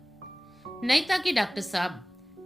ਨਹੀਂ ਤਾਂ ਕਿ ਡਾਕਟਰ ਸਾਹਿਬ,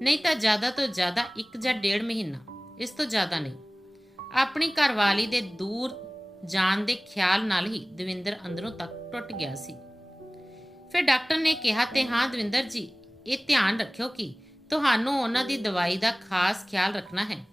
ਨਹੀਂ ਤਾਂ ਜ਼ਿਆਦਾ ਤੋਂ ਜ਼ਿਆਦਾ 1 ਜਾਂ 1.5 ਮਹੀਨਾ, ਇਸ ਤੋਂ ਜ਼ਿਆਦਾ ਨਹੀਂ। ਆਪਣੀ ਘਰਵਾਲੀ ਦੇ ਦੂਰ ਜਾਣ ਦੇ ਖਿਆਲ ਨਾਲ ਹੀ ਦਵਿੰਦਰ ਅੰਦਰੋਂ ਤੱਕ ਟੁੱਟ ਗਿਆ ਸੀ। ਫਿਰ ਡਾਕਟਰ ਨੇ ਕਿਹਾ ਤੇ ਹਾਂ ਦਵਿੰਦਰ ਜੀ, ਇਹ ਧਿਆਨ ਰੱਖਿਓ ਕਿ ਤੁਹਾਨੂੰ ਉਹਨਾਂ ਦੀ ਦਵਾਈ ਦਾ ਖਾਸ ਖਿਆਲ ਰੱਖਣਾ ਹੈ।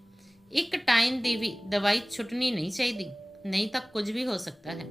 ਇੱਕ ਟਾਈਮ ਦੀ ਵੀ ਦਵਾਈ ਛੁੱਟਣੀ ਨਹੀਂ ਚਾਹੀਦੀ, ਨਹੀਂ ਤਾਂ ਕੁਝ ਵੀ ਹੋ ਸਕਦਾ ਹੈ।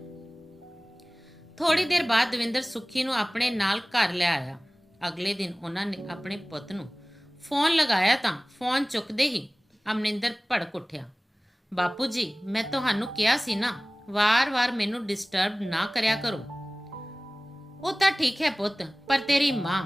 ਥੋੜੀ ਦੇਰ ਬਾਅਦ ਦਵਿੰਦਰ ਸੁੱਖੀ ਨੂੰ ਆਪਣੇ ਨਾਲ ਘਰ ਲੈ ਆਇਆ। ਅਗਲੇ ਦਿਨ ਉਹਨਾਂ ਨੇ ਆਪਣੇ ਪੁੱਤ ਨੂੰ ਫੋਨ ਲਗਾਇਆ ਤਾਂ ਫੋਨ ਚੁੱਕਦੇ ਹੀ ਅਮਨਿੰਦਰ ਭੜਕ ਉੱਠਿਆ। ਬਾਪੂ ਜੀ ਮੈਂ ਤੁਹਾਨੂੰ ਕਿਹਾ ਸੀ ਨਾ, ਵਾਰ-ਵਾਰ ਮੈਨੂੰ ਡਿਸਟਰਬ ਨਾ ਕਰਿਆ ਕਰੋ। ਉਹ ਤਾਂ ਠੀਕ ਹੈ ਪੁੱਤ, ਪਰ ਤੇਰੀ ਮਾਂ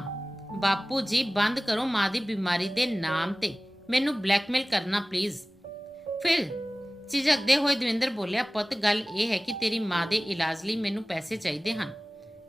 ਬਾਪੂ ਜੀ ਬੰਦ ਕਰੋ ਮਾਂ ਦੀ ਬਿਮਾਰੀ ਦੇ ਨਾਮ ਤੇ। ਮੈਨੂੰ ਬਲੈਕਮੇਲ ਕਰਨਾ ਪਲੀਜ਼ ਫਿਰ ਝਿਜਕਦੇ ਹੋਏ ਦਵਿੰਦਰ ਬੋਲਿਆ, ਪੁੱਤ, ਗੱਲ ਇਹ ਹੈ ਕਿ ਤੇਰੀ ਮਾਂ ਦੇ ਇਲਾਜ ਲਈ ਮੈਨੂੰ ਪੈਸੇ ਚਾਹੀਦੇ ਹਨ।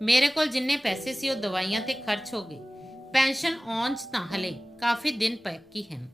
ਮੇਰੇ ਕੋਲ ਜਿੰਨੇ ਪੈਸੇ ਸੀ ਉਹ ਦਵਾਈਆਂ ਤੇ ਖਰਚ ਹੋ ਗਏ। ਪੈਨਸ਼ਨ ਆਉਣ 'ਚ ਤਾਂ ਹਲੇ ਕਾਫੀ ਦਿਨ ਪੱਕੀ ਹਨ।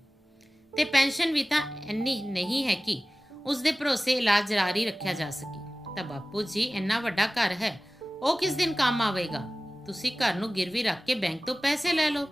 ਤੇ ਪੈਨਸ਼ਨ ਵੀ ਤਾਂ ਇੰਨੀ ਨਹੀਂ ਹੈ ਕਿ ਉਸ ਦੇ ਭਰੋਸੇ ਇਲਾਜ ਜਾਰੀ ਰੱਖਿਆ ਜਾ ਸਕੇ। ਤਾਂ ਬਾਪੂ ਜੀ, ਇੰਨਾ ਵੱਡਾ ਘਰ ਹੈ, ਉਹ ਕਿਸ ਦਿਨ ਕੰਮ ਆਵੇਗਾ? ਤੁਸੀਂ ਘਰ ਨੂੰ ਗਿਰਵੀ ਰੱਖ ਕੇ ਬੈਂਕ ਤੋਂ ਪੈਸੇ ਲੈ ਲਓ।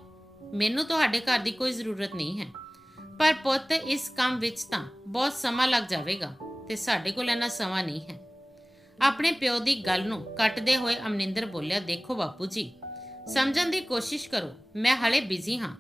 ਮੈਨੂੰ ਤੁਹਾਡੇ ਘਰ ਦੀ ਕੋਈ ਜ਼ਰੂਰਤ ਨਹੀਂ ਹੈ। ਪਰ ਪੁੱਤ, ਇਸ ਕੰਮ ਵਿੱਚ ਤਾਂ ਬਹੁਤ ਸਮਾਂ ਲੱਗ ਜਾਵੇਗਾ ਤੇ ਸਾਡੇ ਕੋਲ ਇੰਨਾ ਸਮਾਂ ਨਹੀਂ ਹੈ। ਆਪਣੇ ਪਿਓ ਦੀ ਗੱਲ ਨੂੰ ਕੱਟਦੇ ਹੋਏ ਅਮਨਿੰਦਰ ਬੋਲਿਆ, ਦੇਖੋ ਬਾਪੂ ਜੀ ਸਮਝਣ ਦੀ ਕੋਸ਼ਿਸ਼ ਕਰੋ, ਮੈਂ ਹਲੇ ਬਿਜ਼ੀ ਹਾਂ।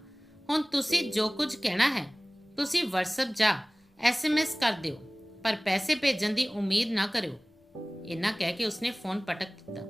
ਹੁਣ ਤੁਸੀਂ ਜੋ ਕੁਝ ਕਹਿਣਾ ਹੈ, ਤੁਸੀਂ WhatsApp ਜਾਂ SMS ਕਰ ਦਿਓ, ਪਰ ਪੈਸੇ ਭੇਜਣ ਦੀ ਉਮੀਦ ਨਾ ਕਰਿਓ। ਇੰਨਾ ਕਹਿ ਕੇ ਉਸਨੇ ਫੋਨ ਪਟਕ ਦਿੱਤਾ।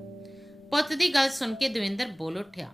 ਪੁੱਤ ਦੀ ਗੱਲ ਸੁਣ ਕੇ ਦਵਿੰਦਰ ਬੋਲ ਉੱਠਿਆ,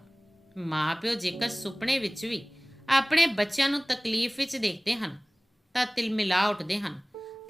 ਮਾਪਿਓ ਜੇਕਰ ਸੁਪਨੇ ਵਿੱਚ ਵੀ ਆਪਣੇ ਬੱਚਿਆਂ ਨੂੰ ਤਕਲੀਫ ਵਿੱਚ ਦੇਖਦੇ ਹਨ, ਤਾਂ ਤਿਲਮਿਲਾ ਉੱਠਦੇ ਹਨ।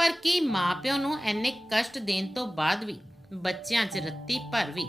ਪਰ ਕੀ ਮਾਪਿਓ ਨੂੰ ਐਨੇ ਕਸ਼ਟ ਦੇਣ ਤੋਂ ਬਾਅਦ ਵੀ, ਬੱਚਿਆਂ 'ਚ ਰੱਤੀ ਭਰ ਵੀ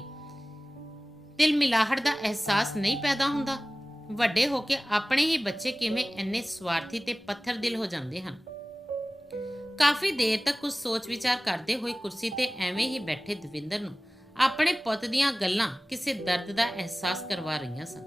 ਦਿਲ ਮਿਲਾਹਟ ਦਾ ਅਹਿਸਾਸ ਨਹੀਂ ਪੈਦਾ ਹੁੰਦਾ? ਵੱਡੇ ਹੋ ਕੇ ਆਪਣੇ ਹੀ ਬੱਚੇ ਕਿਵੇਂ ਐਨੇ ਸਵਾਰਥੀ ਤੇ ਪੱਥਰ ਦਿਲ ਹੋ ਜਾਂਦੇ ਹਨ? ਕਾਫੀ ਦੇਰ ਤੱਕ ਕੁਝ ਸੋਚ ਵਿਚਾਰ ਕਰਦੇ ਹੋਏ ਕੁਰਸੀ ਤੇ ਐਵੇਂ ਹੀ ਬੈਠੇ ਦਵਿੰਦਰ ਨੂੰ ਆਪਣੇ ਪੁੱਤ ਦੀਆਂ ਗੱਲਾਂ ਕਿਸੇ ਦਰਦ ਦਾ ਅਹਿਸਾਸ ਕਰਵਾ ਰਹੀਆਂ ਸਨ।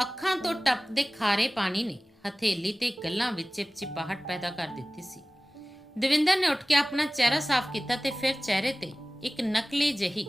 ਅੱਖਾਂ ਤੋਂ ਟੱਪਦੇ ਖਾਰੇ ਪਾਣੀ ਨੇ ਹਥੇਲੀ ਤੇ ਗੱਲਾਂ ਵਿੱਚ ਚਿਪਚਿਪਾਹਟ ਪੈਦਾ ਕਰ ਦਿੱਤੀ ਸੀ। ਦਵਿੰਦਰ ਨੇ ਉੱਠ ਕੇ ਆਪਣਾ ਚਿਹਰਾ ਸਾਫ਼ ਕੀਤਾ ਤੇ ਫਿਰ ਚਿਹਰੇ ਤੇ ਇੱਕ ਨਕਲੀ ਜਹੀ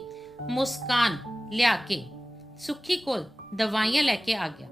ਮੁਸਕਾਨ ਲਿਆ ਕੇ ਸੁੱਖੀ ਕੋਲ ਦਵਾਈਆਂ ਲੈ ਕੇ ਆ ਗਿਆ।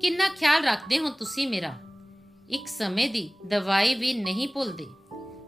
ਕਿੰਨਾ ਖਿਆਲ ਰੱਖਦੇ ਹੋ ਤੁਸੀਂ ਮੇਰਾ? ਇੱਕ ਸਮੇਂ ਦੀ ਦਵਾਈ ਵੀ ਨਹੀਂ ਭੁੱਲਦੇ।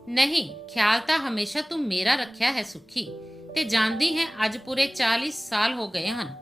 ਨਹੀਂ, ਖਿਆਲ ਤਾਂ ਹਮੇਸ਼ਾ ਤੂੰ ਮੇਰਾ ਰੱਖਿਆ ਹੈ ਸੁਖੀ ਤੇ ਜਾਣਦੀ ਹੈ ਅੱਜ ਪੂਰੇ 40 ਸਾਲ ਹੋ ਗਏ ਹਨ।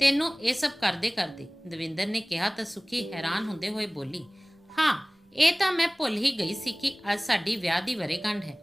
ਤੈਨੂੰ ਇਹ ਸਭ ਕਰਦੇ ਕਰਦੇ ਦਵਿੰਦਰ ਨੇ ਕਿਹਾ ਤਾਂ ਸੁਖੀ ਹੈਰਾਨ ਹੁੰਦੇ ਹੋਏ ਬੋਲੀ, ਹਾਂ ਇਹ ਤਾਂ ਮੈਂ ਭੁੱਲ ਹੀ ਗਈ ਸੀ ਕਿ ਅੱਜ ਸਾਡੀ ਵਿਆਹ ਦੀ ਵਰੇਗੰਢ ਹੈ।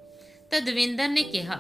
ਤਾਂ ਦਵਿੰਦਰ ਨੇ ਕਿਹਾ,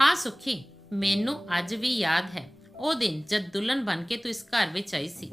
ਹਾਂ ਸੁਖੀ, ਮੈਨੂੰ ਅੱਜ ਵੀ ਯਾਦ ਹੈ। ਉਹ ਦਿਨ ਜਦ ਦੁਲਹਨ ਬਣ ਕੇ ਤੂੰ ਇਸ ਘਰ ਵਿੱਚ ਆਈ ਸੀ।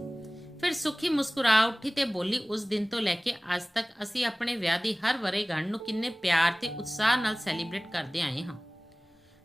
ਫਿਰ ਸੁਖੀ ਮੁਸਕਰਾ ਉੱਠੀ ਤੇ ਬੋਲੀ, ਉਸ ਦਿਨ ਤੋਂ ਲੈ ਕੇ ਅੱਜ ਤੱਕ ਅਸੀਂ ਆਪਣੇ ਵਿਆਹ ਦੀ ਹਰ ਵਰੇਗੰਢ ਨੂੰ ਕਿੰਨੇ ਪਿਆਰ ਤੇ ਉਤਸ਼ਾਹ ਨਾਲ ਸੈਲੀਬ੍ਰੇਟ ਕਰਦੇ ਆਏ ਹਾਂ।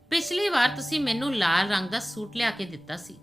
ਪਿਛਲੀ ਵਾਰ ਤੁਸੀਂ ਮੈਨੂੰ ਲਾਲ ਰੰਗ ਦਾ ਸੂਟ ਲਿਆ ਕੇ ਦਿੱਤਾ ਸੀ।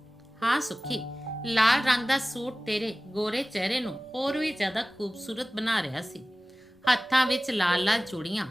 ਹਾਂ ਸੁਖੀ, ਲਾਲ ਰੰਗ ਦਾ ਸੂਟ ਤੇਰੇ ਗੋਰੇ ਚਿਹਰੇ ਨੂੰ ਹੋਰ ਵੀ ਜ਼ਿਆਦਾ ਖੂਬਸੂਰਤ ਬਣਾ ਰਿਹਾ ਸੀ। ਹੱਥਾਂ ਵਿੱਚ ਲਾਲ ਲਾਲ ਚੂੜੀਆਂ।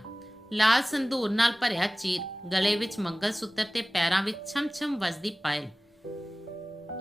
ਲਾਲ ਸੰਧੂਰ ਨਾਲ ਭਰਿਆ ਚੀਰ ਗਲੇ ਵਿੱਚ ਮੰਗਲ ਸੂਤਰ ਤੇ ਪੈਰਾਂ ਵਿੱਚ ਛਮ-ਛਮ ਵੱਜਦੀ ਪਾਇਲ।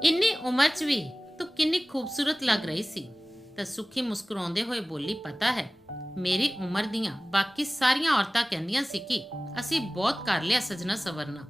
ਇੰਨੀ ਉਮਰ 'ਚ ਵੀ ਤੂੰ ਕਿੰਨੀ ਖੂਬਸੂਰਤ ਲੱਗ ਰਹੀ ਸੀ। ਤਾਂ ਸੁਖੀ ਮੁਸਕਰਾਉਂਦੇ ਹੋਏ ਬੋਲੀ, ਪਤਾ ਹੈ, ਮੇਰੀ ਉਮਰ ਦੀਆਂ ਬਾਕੀ ਸਾਰੀਆਂ ਔਰਤਾਂ ਕਹਿੰਦੀਆਂ ਸੀ ਕਿ ਅਸੀਂ ਬਹੁਤ ਕਰ ਲਿਆ ਸਜਣਾ ਸਵਰਨਾ।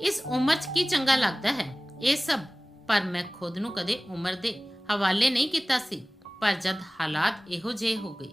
ਇਸ ਉਮਰ 'ਚ ਕੀ ਚੰਗਾ ਲੱਗਦਾ ਹੈ? ਇਹ ਸਭ ਪਰ ਮੈਂ ਖੁਦ ਨੂੰ ਕਦੇ ਉਮਰ ਦੇ ਹਵਾਲੇ ਨਹੀਂ ਕੀਤਾ ਸੀ, ਪਰ ਜਦ ਹਾਲਾਤ ਇਹੋ ਜਿਹੇ ਹੋ ਗਏ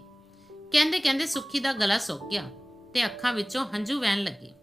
ਕਹਿੰਦੇ ਕਹਿੰਦੇ ਸੁੱਖੀ ਦਾ ਗਲਾ ਸੁੱਕ ਗਿਆ ਤੇ ਅੱਖਾਂ ਵਿੱਚੋਂ ਹੰਝੂ ਵਹਿਣ ਲੱਗੇ।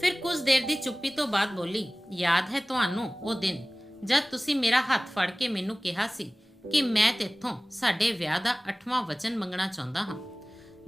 ਫਿਰ ਕੁਝ ਦੇਰ ਦੀ ਚੁੱਪੀ ਤੋਂ ਬਾਅਦ ਬੋਲੀ, ਯਾਦ ਹੈ ਤੁਹਾਨੂੰ ਉਹ ਦਿਨ ਜਦ ਤੁਸੀਂ ਮੇਰਾ ਹੱਥ ਫੜ ਕੇ ਮੈਨੂੰ ਕਿਹਾ ਸੀ ਕਿ ਮੈਂ ਤੇਥੋਂ ਸਾਡੇ ਵਿਆਹ ਦਾ 8ਵਾਂ ਵਚਨ ਮੰਗਣਾ ਚਾਹੁੰਦਾ ਹਾਂ।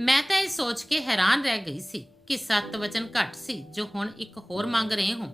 ਮੈਂ ਤਾਂ ਇਹ ਸੋਚ ਕੇ ਹੈਰਾਨ ਰਹਿ ਗਈ ਸੀ ਕਿ ਸੱਤ ਵਚਨ ਘੱਟ ਸੀ ਜੋ ਹੁਣ ਇੱਕ ਹੋਰ ਮੰਗ ਰਹੇ ਹੋ।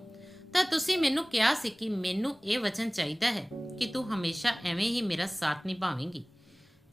ਤਾਂ ਤੁਸੀਂ ਮੈਨੂੰ ਕਿਹਾ ਸੀ ਕਿ ਮੈਨੂੰ ਇਹ ਵਚਨ ਚਾਹੀਦਾ ਹੈ ਕਿ ਤੂੰ ਹਮੇਸ਼ਾ ਐਵੇਂ ਹੀ ਮੇਰਾ ਸਾਥ ਨਿਭਾਵੇਂਗੀ।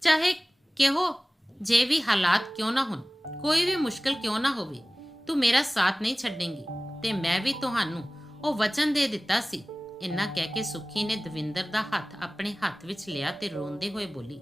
ਚਾਹੇ ਕਿਹੋ ਜੇ ਵੀ ਹਾਲਾਤ ਕਿਉਂ ਨਾ ਹੋਣ, ਕੋਈ ਵੀ ਮੁਸ਼ਕਲ ਕਿਉਂ ਨਾ ਹੋਵੇ, ਤੂੰ ਮੇਰਾ ਸਾਥ ਨਹੀਂ ਛੱਡੇਂਗੀ। ਤੇ ਮੈਂ ਵੀ ਤੁਹਾਨੂੰ ਉਹ ਵਚਨ ਦੇ ਦਿੱਤਾ ਸੀ। ਇੰਨਾ ਕਹਿ ਕੇ ਸੁਖੀ ਨੇ ਦਵਿੰਦਰ ਦਾ ਹੱਥ ਆਪਣੇ ਹੱਥ ਵਿੱਚ ਲਿਆ ਤੇ ਰੋਂਦੇ ਹੋਏ ਬੋਲੀ,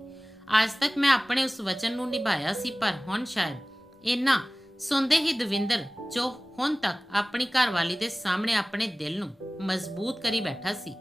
ਅੱਜ ਤੱਕ ਮੈਂ ਆਪਣੇ ਉਸ ਵਚਨ ਨੂੰ ਨਿਭਾਇਆ ਸੀ, ਪਰ ਹੁਣ ਸ਼ਾਇਦ ਇੰਨਾ ਸੁਣਦੇ ਹੀ ਦਵਿੰਦਰ, ਜੋ ਹੁਣ ਤੱਕ ਆਪਣੀ ਘਰਵਾਲੀ ਦੇ ਸਾਹਮਣੇ ਆਪਣੇ ਦਿਲ ਨੂੰ ਮਜ਼ਬੂਤ ਕਰੀ ਬੈਠਾ ਸੀ,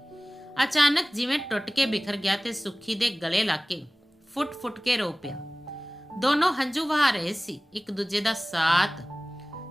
ਅਚਾਨਕ ਜਿਵੇਂ ਟੁੱਟ ਕੇ ਬਿਖਰ ਗਿਆ ਤੇ ਸੁਖੀ ਦੇ ਗਲੇ ਲਾ ਕੇ ਫੁੱਟ-ਫੁੱਟ ਕੇ ਰੋ ਪਿਆ। ਦੋਨੋਂ ਹੰਝੂ ਵਹਾ ਰਹੇ ਸੀ, ਇੱਕ ਦੂਜੇ ਦਾ ਸਾਥ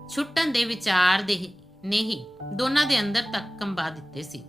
ਛੁੱਟਣ ਦੇ ਵਿਚਾਰ ਦੇ ਨੇ ਹੀ ਦੋਨਾਂ ਦੇ ਅੰਦਰ ਤੱਕ ਕੰਬਾ ਦਿੱਤੇ ਸੀ।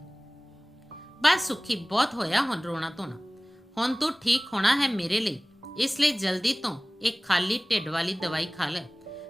ਬਸ ਸੁਖੀ ਬਹੁਤ ਹੋਇਆ ਹੁਣ ਰੋਣਾ ਧੋਣਾ। ਹੁਣ ਤੂੰ ਠੀਕ ਹੋਣਾ ਹੈ ਮੇਰੇ ਲਈ। ਇਸ ਲਈ ਜਲਦੀ ਤੋਂ ਇੱਕ ਖਾਲੀ ਢਿੱਡ ਵਾਲੀ ਦਵਾਈ ਖਾ ਲੈ।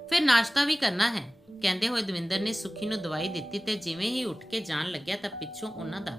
ਫਿਰ ਨਾਸ਼ਤਾ ਵੀ ਕਰਨਾ ਹੈ। ਕਹਿੰਦੇ ਹੋਏ ਦਵਿੰਦਰ ਨੇ ਸੁਖੀ ਨੂੰ ਦਵਾਈ ਦਿੱਤੀ ਤੇ ਜਿਵੇਂ ਹੀ ਉੱਠ ਕੇ ਜਾਣ ਲੱਗਿਆ ਤਾਂ ਪਿੱਛੋਂ ਉਹਨਾਂ ਦਾ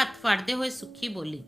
ਹੱਥ ਫੜਦੇ ਹੋਏ ਸੁਖੀ ਬੋਲੀ,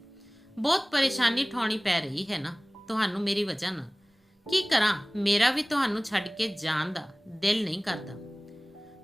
ਬਹੁਤ ਪਰੇਸ਼ਾਨੀ ਠਾਉਣੀ ਪੈ ਰਹੀ ਹੈ ਨਾ। ਤੁਹਾਨੂੰ ਮੇਰੀ ਵਜ੍ਹਾ ਨਾਲ ਕੀ ਕਰਾਂ? ਮੇਰਾ ਵੀ ਤੁਹਾਨੂੰ ਛੱਡ ਕੇ ਜਾਣ ਦਾ ਦਿਲ ਨਹੀਂ ਕਰਦਾ।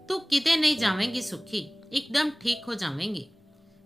ਤੂੰ ਕਿਤੇ ਨਹੀਂ ਜਾਵੇਂਗੀ ਸੁਖੀ, ਇੱਕਦਮ ਠੀਕ ਹੋ ਜਾਵੇਂਗੀ।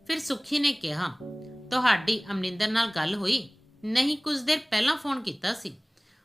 ਫਿਰ ਸੁਖੀ ਨੇ ਕਿਹਾ, ਤੁਹਾਡੀ ਅਮਰਿੰਦਰ ਨਾਲ ਗੱਲ ਹੋਈ? ਨਹੀਂ, ਕੁਝ ਦੇਰ ਪਹਿਲਾਂ ਫੋਨ ਕੀਤਾ ਸੀ।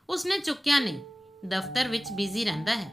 ਉਸਨੇ ਚੁੱਕਿਆ ਨਹੀਂ, ਦਫ਼ਤਰ ਵਿੱਚ ਬਿਜ਼ੀ ਰਹਿੰਦਾ ਹੈ।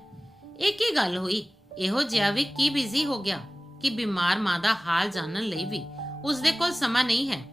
ਇਹ ਕੀ ਗੱਲ ਹੋਈ? ਇਹੋ ਜਿਹਾ ਵੀ ਕੀ ਬਿਜ਼ੀ ਹੋ ਗਿਆ ਕਿ ਬਿਮਾਰ ਮਾਂ ਦਾ ਹਾਲ ਜਾਣਨ ਲਈ ਵੀ ਉਸਦੇ ਕੋਲ ਸਮਾਂ ਨਹੀਂ ਹੈ?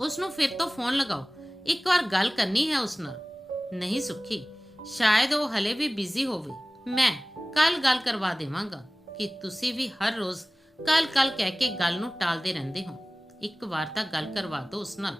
ਉਸ ਨੂੰ ਫਿਰ ਤੋਂ ਫੋਨ ਲਗਾਓ। ਇੱਕ ਵਾਰ ਗੱਲ ਕਰਨੀ ਹੈ ਉਸ ਨਾਲ। ਨਹੀਂ ਸੁਖੀ। ਸ਼ਾਇਦ ਉਹ ਹਲੇ ਵੀ ਬਿਜ਼ੀ ਹੋਵੇ। ਮੈਂ ਕੱਲ ਗੱਲ ਕਰਵਾ ਦੇਵਾਂਗਾ ਕਿ ਤੁਸੀਂ ਵੀ ਹਰ ਰੋਜ਼ ਕੱਲ ਕੱਲ ਕਹਿ ਕੇ ਗੱਲ ਨੂੰ ਟਾਲਦੇ ਰਹਿੰਦੇ ਹੋ। ਇੱਕ ਵਾਰ ਤਾਂ ਗੱਲ ਕਰਵਾ ਦਿਓ ਉਸ ਨਾਲ।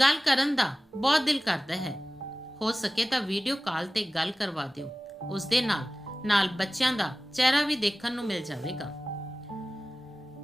ਗੱਲ ਕਰਨ ਦਾ ਬਹੁਤ ਦਿਲ ਕਰਦਾ ਹੈ। ਹੋ ਸਕੇ ਤਾਂ ਵੀਡੀਓ ਕਾਲ ਤੇ ਗੱਲ ਕਰਵਾ ਦਿਓ। ਉਸ ਦੇ ਨਾਲ ਨਾਲ ਬੱਚਿਆਂ ਦਾ ਚਿਹਰਾ ਵੀ ਦੇਖਣ ਨੂੰ ਮਿਲ ਜਾਵੇਗਾ।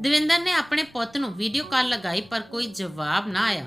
ਦਵਿੰਦਰ ਨੇ ਆਪਣੇ ਪੁੱਤ ਨੂੰ ਵੀਡੀਓ ਕਾਲ ਲਗਾਈ ਪਰ ਕੋਈ ਜਵਾਬ ਨਾ ਆਇਆ।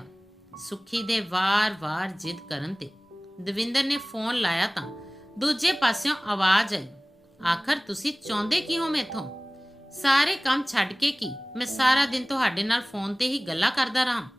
ਸੁਖੀ ਦੇ ਵਾਰ-ਵਾਰ ਜਿੱਦ ਕਰਨ ਤੇ ਦਵਿੰਦਰ ਨੇ ਫੋਨ ਲਾਇਆ ਤਾਂ ਦੂਜੇ ਪਾਸਿਓਂ ਆਵਾਜ਼ ਆਈ, ਆਖਰ ਤੁਸੀਂ ਚਾਹੁੰਦੇ ਕੀ ਹੋ ਮੈਥੋਂ? ਸਾਰੇ ਕੰਮ ਛੱਡ ਕੇ ਕੀ? ਮੈਂ ਸਾਰਾ ਦਿਨ ਤੁਹਾਡੇ ਨਾਲ ਫੋਨ ਤੇ ਹੀ ਗੱਲਾਂ ਕਰਦਾ ਰਹਾ।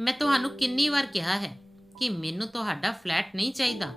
ਮੈਂ ਤੁਹਾਨੂੰ ਕਿੰਨੀ ਵਾਰ ਕਿਹਾ ਹੈ ਕਿ ਮੈਨੂੰ ਤੁਹਾਡਾ ਫਲੈਟ ਨਹੀਂ ਚਾਹੀਦਾ।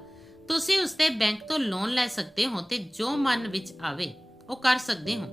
ਤੁਸੀਂ ਉਸ ਤੇ ਬੈਂਕ ਤੋਂ ਲੋਨ ਲੈ ਸਕਦੇ ਹੋ ਤੇ ਜੋ ਮਨ ਵਿੱਚ ਆਵੇ, ਉਹ ਕਰ ਸਕਦੇ ਹੋ।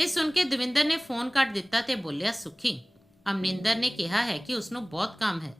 ਇਹ ਸੁਣ ਕੇ ਦਵਿੰਦਰ ਨੇ ਫੋਨ ਕੱਟ ਦਿੱਤਾ ਤੇ ਬੋਲਿਆ, ਸੁਖੀ, ਅਮਰਿੰਦਰ ਨੇ ਕਿਹਾ ਹੈ ਕਿ ਉਸ ਨੂੰ ਬਹੁਤ ਕੰਮ ਹੈ।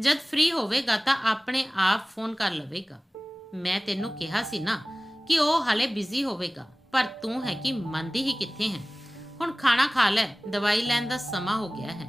ਜਦ ਫ੍ਰੀ ਹੋਵੇਗਾ ਤਾਂ ਆਪਣੇ ਆਪ ਫੋਨ ਕਰ ਲਵੇਗਾ। ਮੈਂ ਤੈਨੂੰ ਕਿਹਾ ਸੀ ਨਾ ਕਿ ਉਹ ਹਾਲੇ ਬਿਜ਼ੀ ਹੋਵੇਗਾ, ਪਰ ਤੂੰ ਹੈ ਕਿ ਮੰਨਦੀ ਹੀ ਕਿੱਥੇ ਹੈ? ਹੁਣ ਖਾਣਾ ਖਾ ਲੈ, ਦਵਾਈ ਲੈਣ ਦਾ ਸਮਾਂ ਹੋ ਗਿਆ ਹੈ।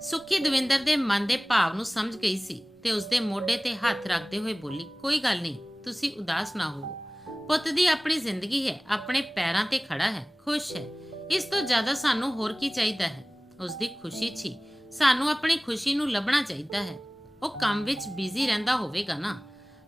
ਸੁੱਖੀ ਦਵਿੰਦਰ ਦੇ ਮਨ ਦੇ ਭਾਵ ਨੂੰ ਸਮਝ ਗਈ ਸੀ ਤੇ ਉਸਦੇ ਮੋਢੇ ਤੇ ਹੱਥ ਰੱਖਦੇ ਹੋਏ ਬੋਲੀ, ਕੋਈ ਗੱਲ ਨਹੀਂ, ਤੁਸੀਂ ਉਦਾਸ ਨਾ ਹੋਵੋ। ਪੁੱਤ ਦੀ ਆਪਣੀ ਜ਼ਿੰਦਗੀ ਹੈ, ਆਪਣੇ ਪੈਰਾਂ ਤੇ ਖੜਾ ਹੈ, ਖੁਸ਼ ਹੈ। ਇਸ ਤੋਂ ਜ਼ਿਆਦਾ ਸਾਨੂੰ ਹੋਰ ਕੀ ਚਾਹੀਦਾ ਹੈ? ਉਸ ਦੀ ਖੁਸ਼ੀ 'ਚ ਸਾਨੂੰ ਆਪਣੀ ਖੁਸ਼ੀ ਨੂੰ ਲੱਭਣਾ ਚਾਹੀਦਾ ਹੈ। ਉਹ ਕੰਮ ਵਿੱਚ ਬਿਜ਼ੀ ਰਹਿੰਦਾ ਹੋਵੇਗਾ ਨਾ।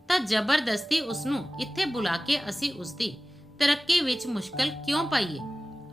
ਤਾਂ ਜ਼ਬਰਦਸਤੀ ਉਸ ਨੂੰ ਇੱਥੇ ਬੁਲਾ ਕੇ ਅਸੀਂ ਉਸ ਦੀ ਤਰੱਕੀ ਵਿੱਚ ਮੁਸ਼ਕਲ ਕਿਉਂ ਪਾਈਏ?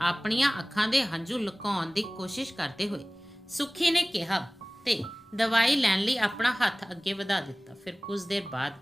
ਆਪਣੀਆਂ ਅੱਖਾਂ ਦੇ ਹੰਝੂ ਲੁਕਾਉਣ ਦੀ ਕੋਸ਼ਿਸ਼ ਕਰਦੇ ਹੋਏ ਸੁਖੀ ਨੇ ਕਿਹਾ ਤੇ ਦਵਾਈ ਲੈਣ ਲਈ ਆਪਣਾ ਹੱਥ ਅੱਗੇ ਵਧਾ ਦਿੱਤਾ। ਫਿਰ ਕੁਝ ਦੇਰ ਬਾਅਦ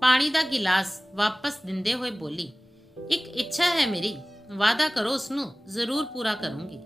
ਪਾਣੀ ਦਾ ਗਿਲਾਸ ਵਾਪਸ ਦਿੰਦੇ ਹੋਏ ਬੋਲੀ, ਇੱਕ ਇੱਛਾ ਹੈ ਮੇਰੀ, ਵਾਅਦਾ ਕਰੋ ਉਸ ਨੂੰ ਜ਼ਰੂਰ ਪੂਰਾ ਕਰੂੰਗੀ।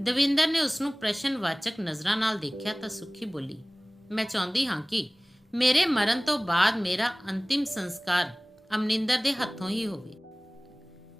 ਦਵਿੰਦਰ ਨੇ ਉਸ ਨੂੰ ਪ੍ਰਸ਼ਨਵਾਚਕ ਨਜ਼ਰਾਂ ਨਾਲ ਦੇਖਿਆ ਤਾਂ ਸੁਖੀ ਬੋਲੀ, ਮੈਂ ਚਾਹੁੰਦੀ ਹਾਂ ਕਿ ਮੇਰੇ ਮਰਨ ਤੋਂ ਬਾਅਦ ਮੇਰਾ ਅੰਤਿਮ ਸੰਸਕਾਰ ਅਮਨਿੰਦਰ ਦੇ ਹੱਥੋਂ ਹੀ ਹੋਵੇ।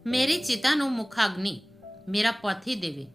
ਮੇਰੀ ਚਿਤਾ ਨੂੰ ਮੁਖਾਗਨੀ ਮੇਰਾ ਪੁੱਤ ਹੀ ਦੇਵੇ।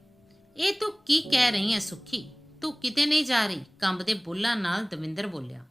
ਇਹ ਤੂੰ ਕੀ ਕਹਿ ਰਹੀ ਹੈ ਸੁਖੀ? ਤੂੰ ਕਿਤੇ ਨਹੀਂ ਜਾ ਰਹੀ? ਕੰਬ ਦੇ ਬੁੱਲਾਂ ਨਾਲ ਦਵਿੰਦਰ ਬੋਲਿਆ,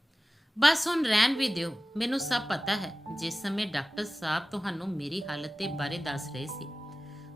ਬਸ ਹੁਣ ਰਹਿਣ ਵੀ ਦਿਓ। ਮੈਨੂੰ ਸਭ ਪਤਾ ਹੈ, ਜਿਸ ਸਮੇਂ ਡਾਕਟਰ ਸਾਹਿਬ ਤੁਹਾਨੂੰ ਮੇਰੀ ਹਾਲਤ ਦੇ ਬਾਰੇ ਦੱਸ ਰਹੇ ਸੀ।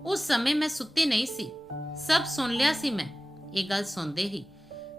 ਉਸ ਸਮੇਂ ਮੈਂ ਸੁੱਤੀ ਨਹੀਂ ਸੀ ਸਭ ਸੁਣ ਲਿਆ ਸੀ ਮੈਂ ਇਹ ਗੱਲ ਸੁਣਦੇ ਹੀ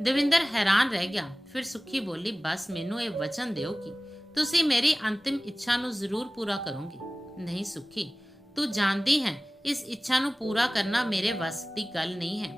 ਦਵਿੰਦਰ ਹੈਰਾਨ ਰਹਿ ਗਿਆ ਫਿਰ ਸੁੱਖੀ ਬੋਲੀ ਬਸ ਮੈਨੂੰ ਇਹ ਵਚਨ ਦਿਓ ਕਿ ਤੁਸੀਂ ਮੇਰੀ ਅੰਤਿਮ ਇੱਛਾ ਨੂੰ ਜ਼ਰੂਰ ਪੂਰਾ ਕਰੋਗੇ ਨਹੀਂ ਸੁਖੀ ਤੂੰ ਜਾਣਦੀ ਹੈ ਇਸ ਇੱਛਾ ਨੂੰ ਪੂਰਾ ਕਰਨਾ ਮੇਰੇ ਵੱਸ ਦੀ ਗੱਲ ਨਹੀਂ ਹੈ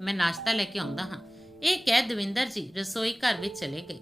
ਮੈਂ ਨਾਸ਼ਤਾ ਲੈ ਕੇ ਆਉਂਦਾ ਹਾਂ ਇਹ ਕਹਿ ਦਵਿੰਦਰ ਜੀ ਰਸੋਈ ਘਰ ਵਿੱਚ ਚਲੇ ਗਏ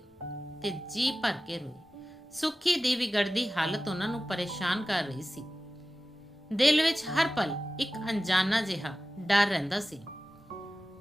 ਤੇ ਜੀ ਭਰ ਕੇ ਰੋਏ ਸੁੱਖੀ ਦੀ ਵਿਗੜਦੀ ਹਾਲਤ ਉਹਨਾਂ ਨੂੰ ਪਰੇਸ਼ਾਨ ਕਰ ਰਹੀ ਸੀ ਦਿਲ ਵਿੱਚ ਹਰ ਪਲ ਇੱਕ ਅਣਜਾਣਾ ਜਿਹਾ ਡਰ ਰਹਿੰਦਾ ਸੀ।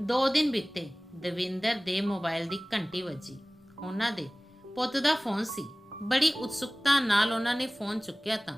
ਦੋ ਦਿਨ ਬੀਤੇ ਦਵਿੰਦਰ ਦੇ ਮੋਬਾਈਲ ਦੀ ਘੰਟੀ ਵੱਜੀ। ਉਹਨਾਂ ਦੇ ਪੁੱਤ ਦਾ ਫੋਨ ਸੀ। ਬੜੀ ਉਤਸੁਕਤਾ ਨਾਲ ਉਹਨਾਂ ਨੇ ਫੋਨ ਚੁੱਕਿਆ ਤਾਂ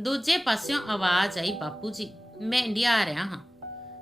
ਦੂਜੇ ਪਾਸਿਓਂ ਆਵਾਜ਼ ਆਈ, ਬਾਪੂ ਜੀ, ਮੈਂ ਇੰਡੀਆ ਆ ਰਿਹਾ ਹਾਂ।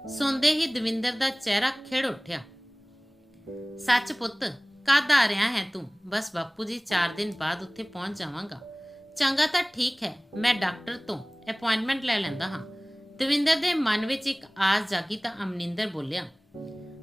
ਸੁਣਦੇ ਹੀ ਦਵਿੰਦਰ ਦਾ ਚਿਹਰਾ ਖਿੜ ਉੱਠਿਆ। ਸੱਚ ਪੁੱਤ ਕਦ ਆ ਰਿਹਾ ਹੈ ਤੂੰ? ਬਸ ਬਾਪੂ ਜੀ 4 ਦਿਨ ਬਾਅਦ ਉੱਥੇ ਪਹੁੰਚ ਜਾਵਾਂਗਾ। ਚੰਗਾ ਤਾਂ ਠੀਕ ਹੈ, ਮੈਂ ਡਾਕਟਰ ਤੋਂ ਅਪਾਇੰਟਮੈਂਟ ਲੈ ਲੈਂਦਾ ਹਾਂ। ਦਵਿੰਦਰ ਦੇ ਮਨ ਵਿੱਚ ਇੱਕ ਆਸ ਜਾਗੀ ਤਾਂ ਅਮਨਿੰਦਰ ਬੋਲਿਆ,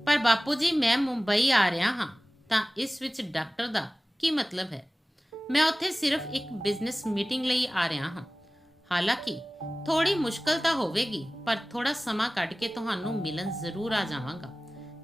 ਪਰ ਬਾਪੂ ਜੀ ਮੈਂ ਮੁੰਬਈ ਆ ਰਿਹਾ ਹਾਂ, ਤਾਂ ਇਸ ਵਿੱਚ ਡਾਕਟਰ ਦਾ ਕੀ ਮਤਲਬ ਹੈ? ਮੈਂ ਉੱਥੇ ਸਿਰਫ ਇੱਕ ਬਿਜ਼ਨਸ ਮੀਟਿੰਗ ਲਈ ਆ ਰਿਹਾ ਹਾਂ। ਹਾਲਾਂਕਿ ਥੋੜੀ ਮੁਸ਼ਕਲ ਤਾਂ ਹੋਵੇਗੀ, ਪਰ ਥੋੜਾ ਸਮਾਂ ਕੱਢ ਕੇ ਤੁਹਾਨੂੰ ਮਿਲਣ ਜ਼ਰੂਰ ਆ ਜਾਵਾਂਗਾ।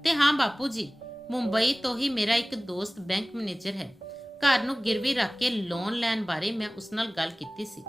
ਤੇ ਹਾਂ ਬਾਪੂ ਜੀ ਮੁੰਬਈ ਤੋਂ ਹੀ ਮੇਰਾ ਇੱਕ ਦੋਸਤ ਬੈਂਕ ਮੈਨੇਜਰ ਹੈ। ਘਰ ਨੂੰ ਗਿਰਵੀ ਰੱਖ ਕੇ ਲੋਨ ਲੈਣ ਬਾਰੇ ਮੈਂ ਉਸ ਨਾਲ ਗੱਲ ਕੀਤੀ ਸੀ।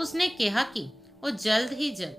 ਉਸਨੇ ਕਿਹਾ ਕਿ ਉਹ ਜਲਦ ਹੀ ਜਲਦ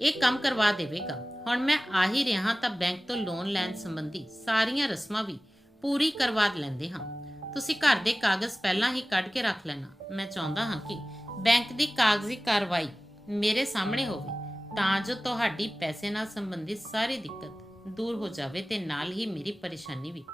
ਇਹ ਕੰਮ ਕਰਵਾ ਦੇਵੇਗਾ। ਹੁਣ ਮੈਂ ਆ ਹੀ ਰਿਹਾ ਤਾਂ ਬੈਂਕ ਤੋਂ ਲੋਨ ਲੈਣ ਸੰਬੰਧੀ ਸਾਰੀਆਂ ਰਸਮਾਂ ਵੀ ਪੂਰੀ ਕਰਵਾ ਲੈਂਦੇ ਹਾਂ। ਤੁਸੀਂ ਘਰ ਦੇ ਕਾਗਜ਼ ਪਹਿਲਾਂ ਹੀ ਕੱਢ ਕੇ ਰੱਖ ਲੈਣਾ। ਮੈਂ ਚਾਹੁੰਦਾ ਹਾਂ ਕਿ ਬੈਂਕ ਦੀ ਕਾਗਜ਼ੀ ਕਾਰਵਾਈ ਮੇਰੇ ਸਾਹਮਣੇ ਹੋਵੇ ਤਾਂ ਜੋ ਤੁਹਾਡੀ ਪੈਸੇ ਨਾਲ ਸੰਬੰਧਿਤ ਸਾਰੀ ਦਿੱਕਤ ਦੂਰ ਹੋ ਜਾਵੇ ਤੇ ਨਾਲ ਹੀ ਮੇਰੀ ਪਰੇਸ਼ਾਨੀ ਵੀ।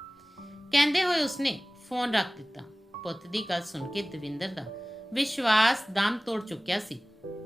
ਕਹਿੰਦੇ ਹੋਏ ਉਸਨੇ ਫੋਨ ਰੱਖ ਦਿੱਤਾ। ਪੁੱਤ ਦੀ ਗੱਲ ਸੁਣ ਕੇ ਦਵਿੰਦਰ ਦਾ ਵਿਸ਼ਵਾਸ ਦਮ ਤੋੜ ਚੁੱਕਿਆ ਸੀ।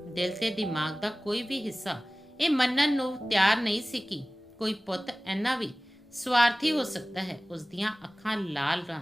ਦਿਲ ਤੇ ਦਿਮਾਗ ਦਾ ਕੋਈ ਵੀ ਹਿੱਸਾ ਇਹ ਮੰਨਣ ਨੂੰ ਤਿਆਰ ਨਹੀਂ ਸੀ ਕਿ ਕੋਈ ਪੁੱਤ ਇੰਨਾ ਵੀ ਸਵਾਰਥੀ ਹੋ ਸਕਦਾ ਹੈ ਉਸ ਦੀਆਂ ਅੱਖਾਂ ਲਾਲ ਰਾਂ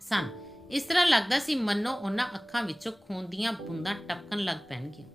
ਸਨ। ਇਸ ਤਰ੍ਹਾਂ ਲੱਗਦਾ ਸੀ ਮੰਨੋ ਉਹਨਾਂ ਅੱਖਾਂ ਵਿੱਚੋਂ ਖੂਨ ਦੀਆਂ ਬੂੰਦਾਂ ਟਪਕਣ ਲੱਗ ਪੈਣਗੀਆਂ।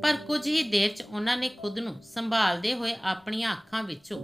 ਪਰ ਕੁਝ ਹੀ ਦੇਰ 'ਚ ਉਹਨਾਂ ਨੇ ਖੁਦ ਨੂੰ ਸੰਭਾਲਦੇ ਹੋਏ ਆਪਣੀਆਂ ਅੱਖਾਂ ਵਿੱਚੋਂ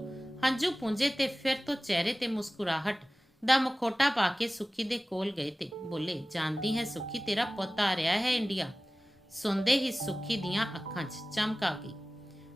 ਹੰਝੂ ਪੁੰਝੇ ਤੇ ਫਿਰ ਤੋਂ ਚਿਹਰੇ ਤੇ ਮੁਸਕਰਾਹਟ ਦਾ ਮਖੋਟਾ ਪਾ ਕੇ ਸੁੱਖੀ ਦੇ ਕੋਲ ਗਏ ਤੇ ਬੋਲੇ, ਜਾਣਦੀ ਹੈ ਸੁੱਖੀ, ਤੇਰਾ ਪੁੱਤ ਆ ਰਿਹਾ ਹੈ ਇੰਡੀਆ। ਸੁਣਦੇ ਹੀ ਸੁੱਖੀ ਦੀਆਂ ਅੱਖਾਂ 'ਚ ਚਮਕ ਆ ਗਈ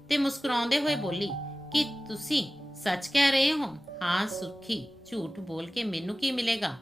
ਤੇ ਮੁਸਕਰਾਉਂਦੇ ਹੋਏ ਬੋਲੀ, ਕਿ ਤੁਸੀਂ ਸੱਚ ਕਹਿ ਰਹੇ ਹੋ? ਹਾਂ ਸੁੱਖੀ, ਝੂਠ ਬੋਲ ਕੇ ਮੈਨੂੰ ਕੀ ਮਿਲੇਗਾ?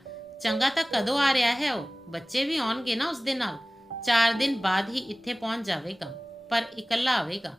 ਚੰਗਾ ਤਾਂ ਕਦੋਂ ਆ ਰਿਹਾ ਹੈ ਉਹ? ਬੱਚੇ ਵੀ ਆਉਣਗੇ ਨਾ ਉਸ ਦੇ ਨਾਲ। 4 ਦਿਨ ਬਾਅਦ ਹੀ ਇੱਥੇ ਪਹੁੰਚ ਜਾਵੇਗਾ, ਪਰ ਇਕੱਲਾ ਆਵੇਗਾ।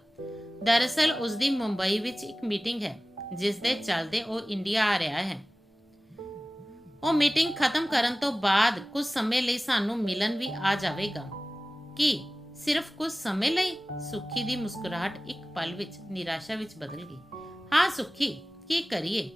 ਦਰਅਸਲ ਉਸ ਦੀ ਮੁੰਬਈ ਵਿੱਚ ਇੱਕ ਮੀਟਿੰਗ ਹੈ, ਜਿਸ ਦੇ ਚੱਲਦੇ ਉਹ ਇੰਡੀਆ ਆ ਰਿਹਾ ਹੈ। ਉਹ ਮੀਟਿੰਗ ਖਤਮ ਕਰਨ ਤੋਂ ਬਾਅਦ ਕੁਝ ਸਮੇਂ ਲਈ ਸਾਨੂੰ ਮਿਲਣ ਵੀ ਆ ਜਾਵੇਗਾ। ਕੀ ਸਿਰਫ ਕੁਝ ਸਮੇਂ ਲਈ? ਸੁੱਖੀ ਦੀ ਮੁਸਕਰਾਹਟ ਇੱਕ ਪਲ ਵਿੱਚ, ਨਿਰਾਸ਼ਾ ਵਿੱਚ ਬਦਲ ਗਈ। ਹਾਂ ਸੁੱਖੀ, ਕੀ ਕਰੀਏ?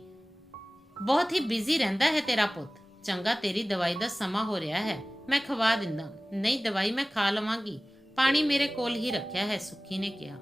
ਬਹੁਤ ਹੀ ਬਿਜ਼ੀ ਰਹਿੰਦਾ ਹੈ ਤੇਰਾ ਪੁੱਤ। ਚੰਗਾ ਤੇਰੀ ਦਵਾਈ ਦਾ ਸਮਾਂ ਹੋ ਰਿਹਾ ਹੈ। ਮੈਂ ਖਵਾ ਦਿੰਦਾ। ਨਹੀਂ ਦਵਾਈ ਮੈਂ ਖਾ ਲਵਾਂਗੀ। ਪਾਣੀ ਮੇਰੇ ਕੋਲ ਹੀ ਰੱਖਿਆ ਹੈ, ਸੁੱਖੀ ਨੇ ਕਿਹਾ।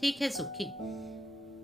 ਠੀਕ ਹੈ ਸੁੱਖੀ।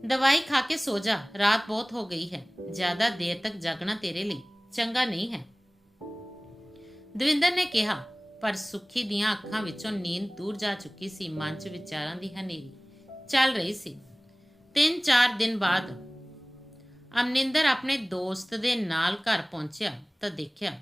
ਦਵਾਈ ਖਾ ਕੇ ਸੋ ਜਾ। ਰਾਤ ਬਹੁਤ ਹੋ ਗਈ ਹੈ। ਜ਼ਿਆਦਾ ਦੇਰ ਤੱਕ ਜਾਗਣਾ ਤੇਰੇ ਲਈ। ਚੰਗਾ ਨਹੀਂ ਹੈ। ਦਵਿੰਦਰ ਨੇ ਕਿਹਾ, ਪਰ ਸੁੱਖੀ ਦੀਆਂ ਅੱਖਾਂ ਵਿੱਚੋਂ ਨੀਂਦ ਦੂਰ ਜਾ ਚੁੱਕੀ ਸੀ, ਮਨ 'ਚ ਵਿਚਾਰਾਂ ਦੀ ਹਨੇਰੀ ਚੱਲ ਰਹੀ ਸੀ। ਤਿੰਨ ਚਾਰ ਦਿਨ ਬਾਅਦ ਅਮਨਿੰਦਰ ਆਪਣੇ ਦੋਸਤ ਦੇ ਨਾਲ ਘਰ ਪਹੁੰਚਿਆ ਤਾਂ ਦੇਖਿਆ,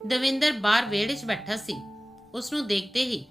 ਦਵਿੰਦਰ ਬਾਹਰ ਵਿਹੜੇ 'ਚ ਬੈਠਾ ਸੀ। ਉਸ ਨੂੰ ਦੇਖਦੇ ਹੀ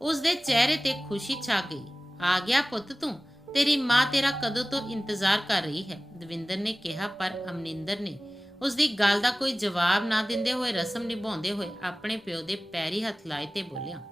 ਉਸ ਦੇ ਚਿਹਰੇ ਤੇ ਖੁਸ਼ੀ ਛਾ ਗਈ। ਆ ਗਿਆ ਪੁੱਤ ਤੂੰ, ਤੇਰੀ ਮਾਂ ਤੇਰਾ ਕਦੋਂ ਤੋਂ ਇੰਤਜ਼ਾਰ ਕਰ ਰਹੀ ਹੈ? ਦਵਿੰਦਰ ਨੇ ਕਿਹਾ, ਪਰ ਅਮਨਿੰਦਰ ਨੇ ਉਸ ਦੀ ਗੱਲ ਦਾ ਕੋਈ ਜਵਾਬ ਨਾ ਦਿੰਦੇ ਹੋਏ ਰਸਮ ਨਿਭਾਉਂਦੇ ਹੋਏ ਆਪਣੇ ਪਿਓ ਦੇ ਪੈਰੀ ਹੱਥ ਲਾਏ ਤੇ ਬੋਲਿਆ,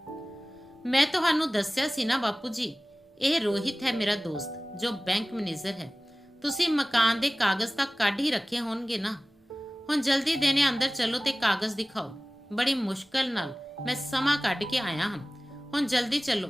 ਮੈਂ ਤੁਹਾਨੂੰ ਦੱਸਿਆ ਸੀ ਨਾ ਬਾਪੂ ਜੀ, ਇਹ ਰੋਹਿਤ ਹੈ ਮੇਰਾ ਦੋਸਤ, ਜੋ ਬੈਂਕ ਮੈਨੇਜਰ ਹੈ। ਤੁਸੀਂ ਮਕਾਨ ਦੇ ਕਾਗਜ਼ ਤਾਂ ਕੱਢ ਹੀ ਰੱਖੇ ਹੋਣਗੇ ਨਾ। ਹੁਣ ਜਲਦੀ ਦੇਨੇ ਅੰਦਰ ਚੱਲੋ ਤੇ ਕਾਗਜ਼ ਦਿਖਾਓ। ਬੜੀ ਮੁਸ਼ਕਲ ਨਾਲ ਮੈਂ ਸਮਾਂ ਕੱਢ ਕੇ ਆਇਆ ਹਾਂ। ਹੁਣ ਜਲਦੀ ਚੱਲੋ।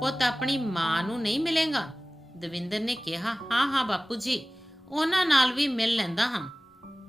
ਪੁੱਤ ਆਪਣੀ ਮਾਂ ਨੂੰ ਨਹੀਂ ਮਿਲੇਗਾ? ਦਵਿੰਦਰ ਨੇ ਕਿਹਾ, ਹਾਂ ਹਾਂ ਬਾਪੂ ਜੀ, ਉਹਨਾਂ ਨਾਲ ਵੀ ਮਿਲ ਲੈਂਦਾ ਹਾਂ।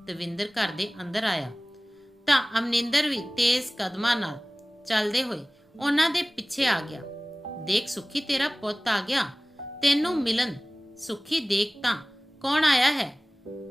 ਦਵਿੰਦਰ ਘਰ ਦੇ ਅੰਦਰ ਆਇਆ। ਤਾਂ ਅਮਨਿੰਦਰ ਵੀ ਤੇਜ਼ ਕਦਮਾਂ ਨਾਲ ਚੱਲਦੇ ਹੋਏ ਉਹਨਾਂ ਦੇ ਪਿੱਛੇ ਆ ਗਿਆ। ਦੇਖ ਸੁਖੀ, ਤੇਰਾ ਪੁੱਤ ਆ ਗਿਆ। ਤੈਨੂੰ ਮਿਲਣ ਸੁਖੀ ਦੇਖ ਤਾਂ ਕੌਣ ਆਇਆ ਹੈ?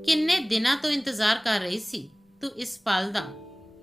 ਕਿੰਨੇ ਦਿਨਾਂ ਤੋਂ ਇੰਤਜ਼ਾਰ ਕਰ ਰਹੀ ਸੀ ਤੂੰ ਇਸ ਪਲ ਦਾ?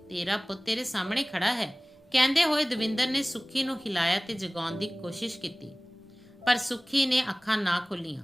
ਤੇਰਾ ਪੁੱਤ ਤੇਰੇ ਸਾਹਮਣੇ ਖੜਾ ਹੈ। ਕਹਿੰਦੇ ਹੋਏ ਦਵਿੰਦਰ ਨੇ ਸੁਖੀ ਨੂੰ ਹਿਲਾਇਆ ਤੇ ਜਗਾਉਣ ਦੀ ਕੋਸ਼ਿਸ਼ ਕੀਤੀ। ਪਰ ਸੁਖੀ ਨੇ ਅੱਖਾਂ ਨਾ ਖੋਲੀਆਂ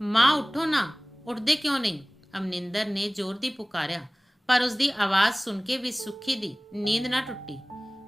ਮਾਂ, ਉਠੋ ਨਾ। ਉੱਠਦੇ ਕਿਉਂ ਨਹੀਂ? ਅਮਨਿੰਦਰ ਨੇ ਜ਼ੋਰ ਦੀ ਪੁਕਾਰਿਆ, ਪਰ ਉਸ ਦੀ ਆਵਾਜ਼ ਸੁਣ ਕੇ ਵੀ ਸੁਖੀ ਦੀ ਨੀਂਦ ਨਾ ਟੁੱਟੀ।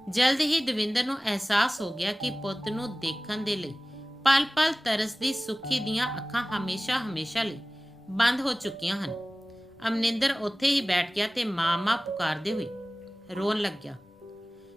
ਜਲਦ ਹੀ ਦਵਿੰਦਰ ਨੂੰ ਅਹਿਸਾਸ ਹੋ ਗਿਆ ਕਿ ਪੁੱਤ ਨੂੰ ਦੇਖਣ ਦੇ ਲਈ ਪਲ-ਪਲ ਤਰਸਦੀ ਸੁਖੀ ਦੀਆਂ ਅੱਖਾਂ ਹਮੇਸ਼ਾ-ਹਮੇਸ਼ਾ ਲਈ ਬੰਦ ਹੋ ਚੁੱਕੀਆਂ ਹਨ। ਅਮਨਿੰਦਰ ਉੱਥੇ ਹੀ ਬੈਠ ਗਿਆ ਤੇ ਮਾਂ-ਮਾਂ ਪੁਕਾਰਦੇ ਹੋਏ ਰੋਣ ਲੱਗਿਆ।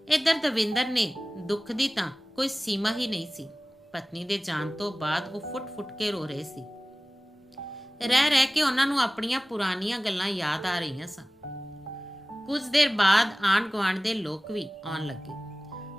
ਇੱਧਰ ਦਵਿੰਦਰ ਨੇ ਦੁੱਖ ਦੀ ਤਾਂ ਕੋਈ ਸੀਮਾ ਹੀ ਨਹੀਂ ਸੀ। ਪਤਨੀ ਦੇ ਜਾਣ ਤੋਂ ਬਾਅਦ ਉਹ ਫੁੱਟ-ਫੁੱਟ ਕੇ ਰੋ ਰਹੇ ਸੀ। ਰਹਿ ਰਹਿ ਕੇ ਉਹਨਾਂ ਨੂੰ ਆਪਣੀਆਂ ਪੁਰਾਣੀਆਂ ਗੱਲਾਂ ਯਾਦ ਆ ਰਹੀਆਂ ਸਨ। ਕੁਝ ਦੇਰ ਬਾਅਦ ਆਂਢ ਗੁਆਂਢ ਦੇ ਲੋਕ ਵੀ ਆਉਣ ਲੱਗੇ।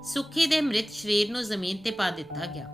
ਸੁਖੀ ਦੇ ਮ੍ਰਿਤ ਸਰੀਰ ਨੂੰ ਜ਼ਮੀਨ ਤੇ ਪਾ ਦਿੱਤਾ ਗਿਆ।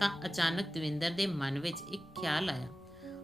ਤਾਂ ਅਚਾਨਕ ਦਵਿੰਦਰ ਦੇ ਮਨ ਵਿੱਚ ਇੱਕ ਖਿਆਲ ਆਇਆ।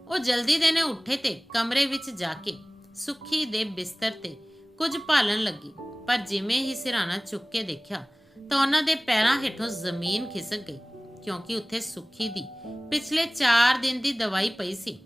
ਉਹ ਜਲਦੀ ਦੇ ਨੇ ਉੱਠੇ ਤੇ ਕਮਰੇ ਵਿੱਚ ਜਾ ਕੇ ਸੁਖੀ ਦੇ ਬਿਸਤਰ ਤੇ ਕੁਝ ਭਾਲਣ ਲੱਗੀ। ਪਰ ਜਿਵੇਂ ਹੀ ਸਿਰਾਣਾ ਚੁੱਕ ਕੇ ਦੇਖਿਆ, ਤਾਂ ਉਹਨਾਂ ਦੇ ਪੈਰਾਂ ਹੇਠੋਂ ਜ਼ਮੀਨ ਖਿਸਕ ਗਈ। ਕਿਉਂਕਿ ਉੱਥੇ ਸੁਖੀ ਦੀ ਪਿਛਲੇ 4 ਦਿਨ ਦੀ ਦਵਾਈ ਪਈ ਸੀ।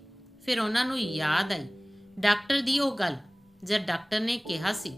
ਫਿਰ ਉਹਨਾਂ ਨੂੰ ਯਾਦ ਆਈ। ਡਾਕਟਰ ਦੀ ਉਹ ਗੱਲ, ਜਦ ਡਾਕਟਰ ਨੇ ਕਿਹਾ ਸੀ,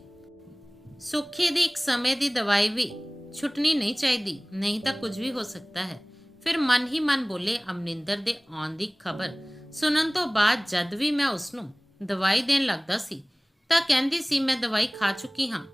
ਸੁਖੀ ਦੀ ਇੱਕ ਸਮੇਂ ਦੀ ਦਵਾਈ ਵੀ ਛੁੱਟਣੀ ਨਹੀਂ ਚਾਹੀਦੀ, ਨਹੀਂ ਤਾਂ ਕੁਝ ਵੀ ਹੋ ਸਕਦਾ ਹੈ। ਫਿਰ ਮਨ ਹੀ ਮਨ ਬੋਲੇ, ਅਮਨਿੰਦਰ ਦੇ ਆਉਣ ਦੀ ਖਬਰ ਸੁਣਨ ਤੋਂ ਬਾਅਦ ਜਦ ਵੀ ਮੈਂ ਉਸ ਨੂੰ ਦਵਾਈ ਦੇਣ ਲੱਗਦਾ ਸੀ, ਤਾਂ ਕਹਿੰਦੀ ਸੀ, ਮੈਂ ਦਵਾਈ ਖਾ ਚੁੱਕੀ ਹਾਂ,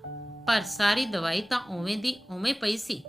ਪਰ ਸਾਰੀ ਦਵਾਈ ਤਾਂ ਉਵੇਂ ਦੀ ਉਵੇਂ ਪਈ ਸੀ।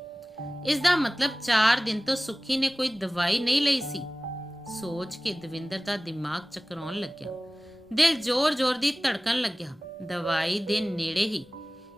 ਇਸ ਦਾ ਮਤਲਬ 4 ਦਿਨ ਤੋਂ ਸੁੱਖੀ ਨੇ ਕੋਈ ਦਵਾਈ ਨਹੀਂ ਲਈ ਸੀ। ਸੋਚ ਕੇ ਦਵਿੰਦਰ ਦਾ ਦਿਮਾਗ ਚਕਰਾਉਣ ਲੱਗਿਆ। ਦਿਲ ਜ਼ੋਰ-ਜ਼ੋਰ ਦੀ ਧੜਕਣ ਲੱਗਿਆ। ਦਵਾਈ ਦੇ ਨੇੜੇ ਹੀ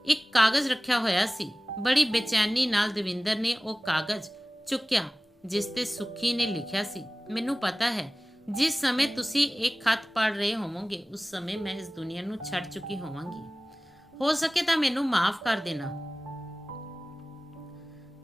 ਇੱਕ ਕਾਗਜ਼ ਰੱਖਿਆ ਹੋਇਆ ਸੀ। ਬੜੀ ਬੇਚੈਨੀ ਨਾਲ ਦਵਿੰਦਰ ਨੇ ਉਹ ਕਾਗਜ਼ ਚੁੱਕਿਆ, ਜਿਸ ਤੇ ਸੁਖੀ ਨੇ ਲਿਖਿਆ ਸੀ, ਮੈਨੂੰ ਪਤਾ ਹੈ, ਜਿਸ ਸਮੇਂ ਤੁਸੀਂ ਇਹ ਖਤ ਪੜ ਰਹੇ ਹੋਵੋਗੇ, ਉਸ ਸਮੇਂ ਮੈਂ ਇਸ ਦੁਨੀਆ ਨੂੰ ਛੱਡ ਚੁੱਕੀ ਹੋਵਾਂਗੀ। ਹੋ ਸਕੇ ਤਾਂ ਮੈਨੂੰ ਮਾਫ ਕਰ ਦੇਣਾ।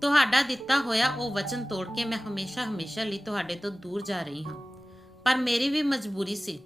ਤੁਹਾਡਾ ਦਿੱਤਾ ਹੋਇਆ ਉਹ ਵਚਨ ਤੋੜ ਕੇ ਮੈਂ ਹਮੇਸ਼ਾ ਹਮੇਸ਼ਾ ਲਈ ਤੁਹਾਡੇ ਤੋਂ ਦੂਰ ਜਾ ਰਹੀ ਹਾਂ। ਪਰ ਮੇਰੀ ਵੀ ਮਜਬੂਰੀ ਸੀ।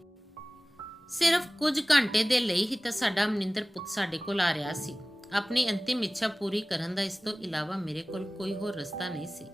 ਸਿਰਫ ਕੁਝ ਘੰਟੇ ਦੇ ਲਈ ਹੀ ਤਾਂ ਸਾਡਾ ਮਨਿੰਦਰ ਪੁੱਤ ਸਾਡੇ ਕੋਲ ਆ ਰਿਹਾ ਸੀ। ਆਪਣੀ ਅੰਤਿਮ ਇੱਛਾ ਪੂਰੀ ਕਰਨ ਦਾ ਇਸ ਤੋਂ ਇਲਾਵਾ ਮੇਰੇ ਕੋਲ ਕੋਈ ਹੋਰ ਰਸਤਾ ਨਹੀਂ ਸੀ।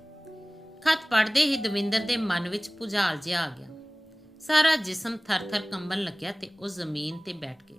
ਖਤ ਪੜ੍ਹਦੇ ਹੀ ਦਵਿੰਦਰ ਦੇ ਮਨ ਵਿੱਚ ਪੁਜਾਲ ਜਿਹਾ ਆ ਗਿਆ। ਸਾਰਾ ਜਿਸਮ ਥਰ-ਥਰ ਕੰਬਣ ਲੱਗਿਆ ਤੇ ਉਹ ਜ਼ਮੀਨ ਤੇ ਬੈਠ ਗਏ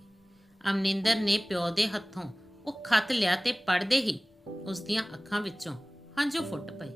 ਅਮਨਿੰਦਰ ਨੇ ਪਿਓ ਦੇ ਹੱਥੋਂ ਉਹ ਖਤ ਲਿਆ ਤੇ ਪੜ੍ਹਦੇ ਹੀ ਉਸ ਦੀਆਂ ਅੱਖਾਂ ਵਿੱਚੋਂ ਹੰਝੂ ਫੁੱਟ ਪਏ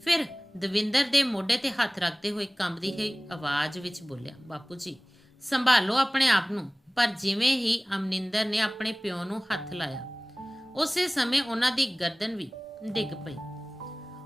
ਫਿਰ ਦਵਿੰਦਰ ਦੇ ਮੋਢੇ ਤੇ ਹੱਥ ਰੱਖਦੇ ਹੋਏ ਕੰਬਦੀ ਹੋਈ ਆਵਾਜ਼ ਵਿੱਚ ਬੋਲਿਆ, ਬਾਪੂ ਜੀ, ਸੰਭਾਲੋ ਆਪਣੇ ਆਪ ਨੂੰ, ਪਰ ਜਿਵੇਂ ਹੀ ਅਮਨਿੰਦਰ ਨੇ ਆਪਣੇ ਪਿਓ ਨੂੰ ਹੱਥ ਲਾਇਆ, ਉਸੇ ਸਮੇਂ ਉਹਨਾਂ ਦੀ ਗਰਦਨ ਵੀ ਡਿੱਗ ਪਈ।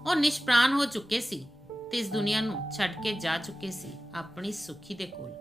ਉਹ ਨਿਸ਼ਪ੍ਰਾਨ ਹੋ ਚੁੱਕੇ ਸੀ ਤੇ ਇਸ ਦੁਨੀਆ ਨੂੰ ਛੱਡ ਕੇ ਜਾ ਚੁੱਕੇ ਸੀ ਆਪਣੀ ਸੁਖੀ ਦੇ ਕੋਲ।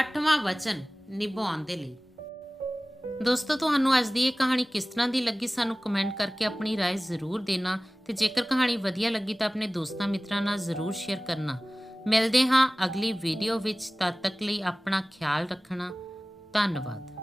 ਅੱਠਵਾਂ ਵਚਨ ਨਿਭਾਉਣ ਦੇ ਲਈ। ਦੋਸਤੋ ਤੁਹਾਨੂੰ ਅੱਜ ਦੀ ਇਹ ਕਹਾਣੀ ਕਿਸ ਤਰ੍ਹਾਂ ਦੀ ਲੱਗੀ ਸਾਨੂੰ ਕਮੈਂਟ ਕਰਕੇ ਆਪਣੀ رائے ਜ਼ਰੂਰ ਦੇਣਾ ਤੇ ਜੇਕਰ ਕਹਾਣੀ ਵਧੀਆ ਲੱਗੀ ਤਾਂ ਆਪਣੇ ਦੋਸਤਾਂ ਮਿੱਤਰਾਂ ਨਾਲ ਜ਼ਰੂਰ ਸ਼ੇਅਰ ਕਰਨਾ ਮਿਲਦੇ ਹਾਂ ਅਗਲੀ ਵੀਡੀਓ ਵਿੱਚ ਤਦ ਤੱਕ ਲਈ ਆਪਣਾ ਖਿਆਲ ਰੱਖਣਾ ਧੰਨਵਾਦ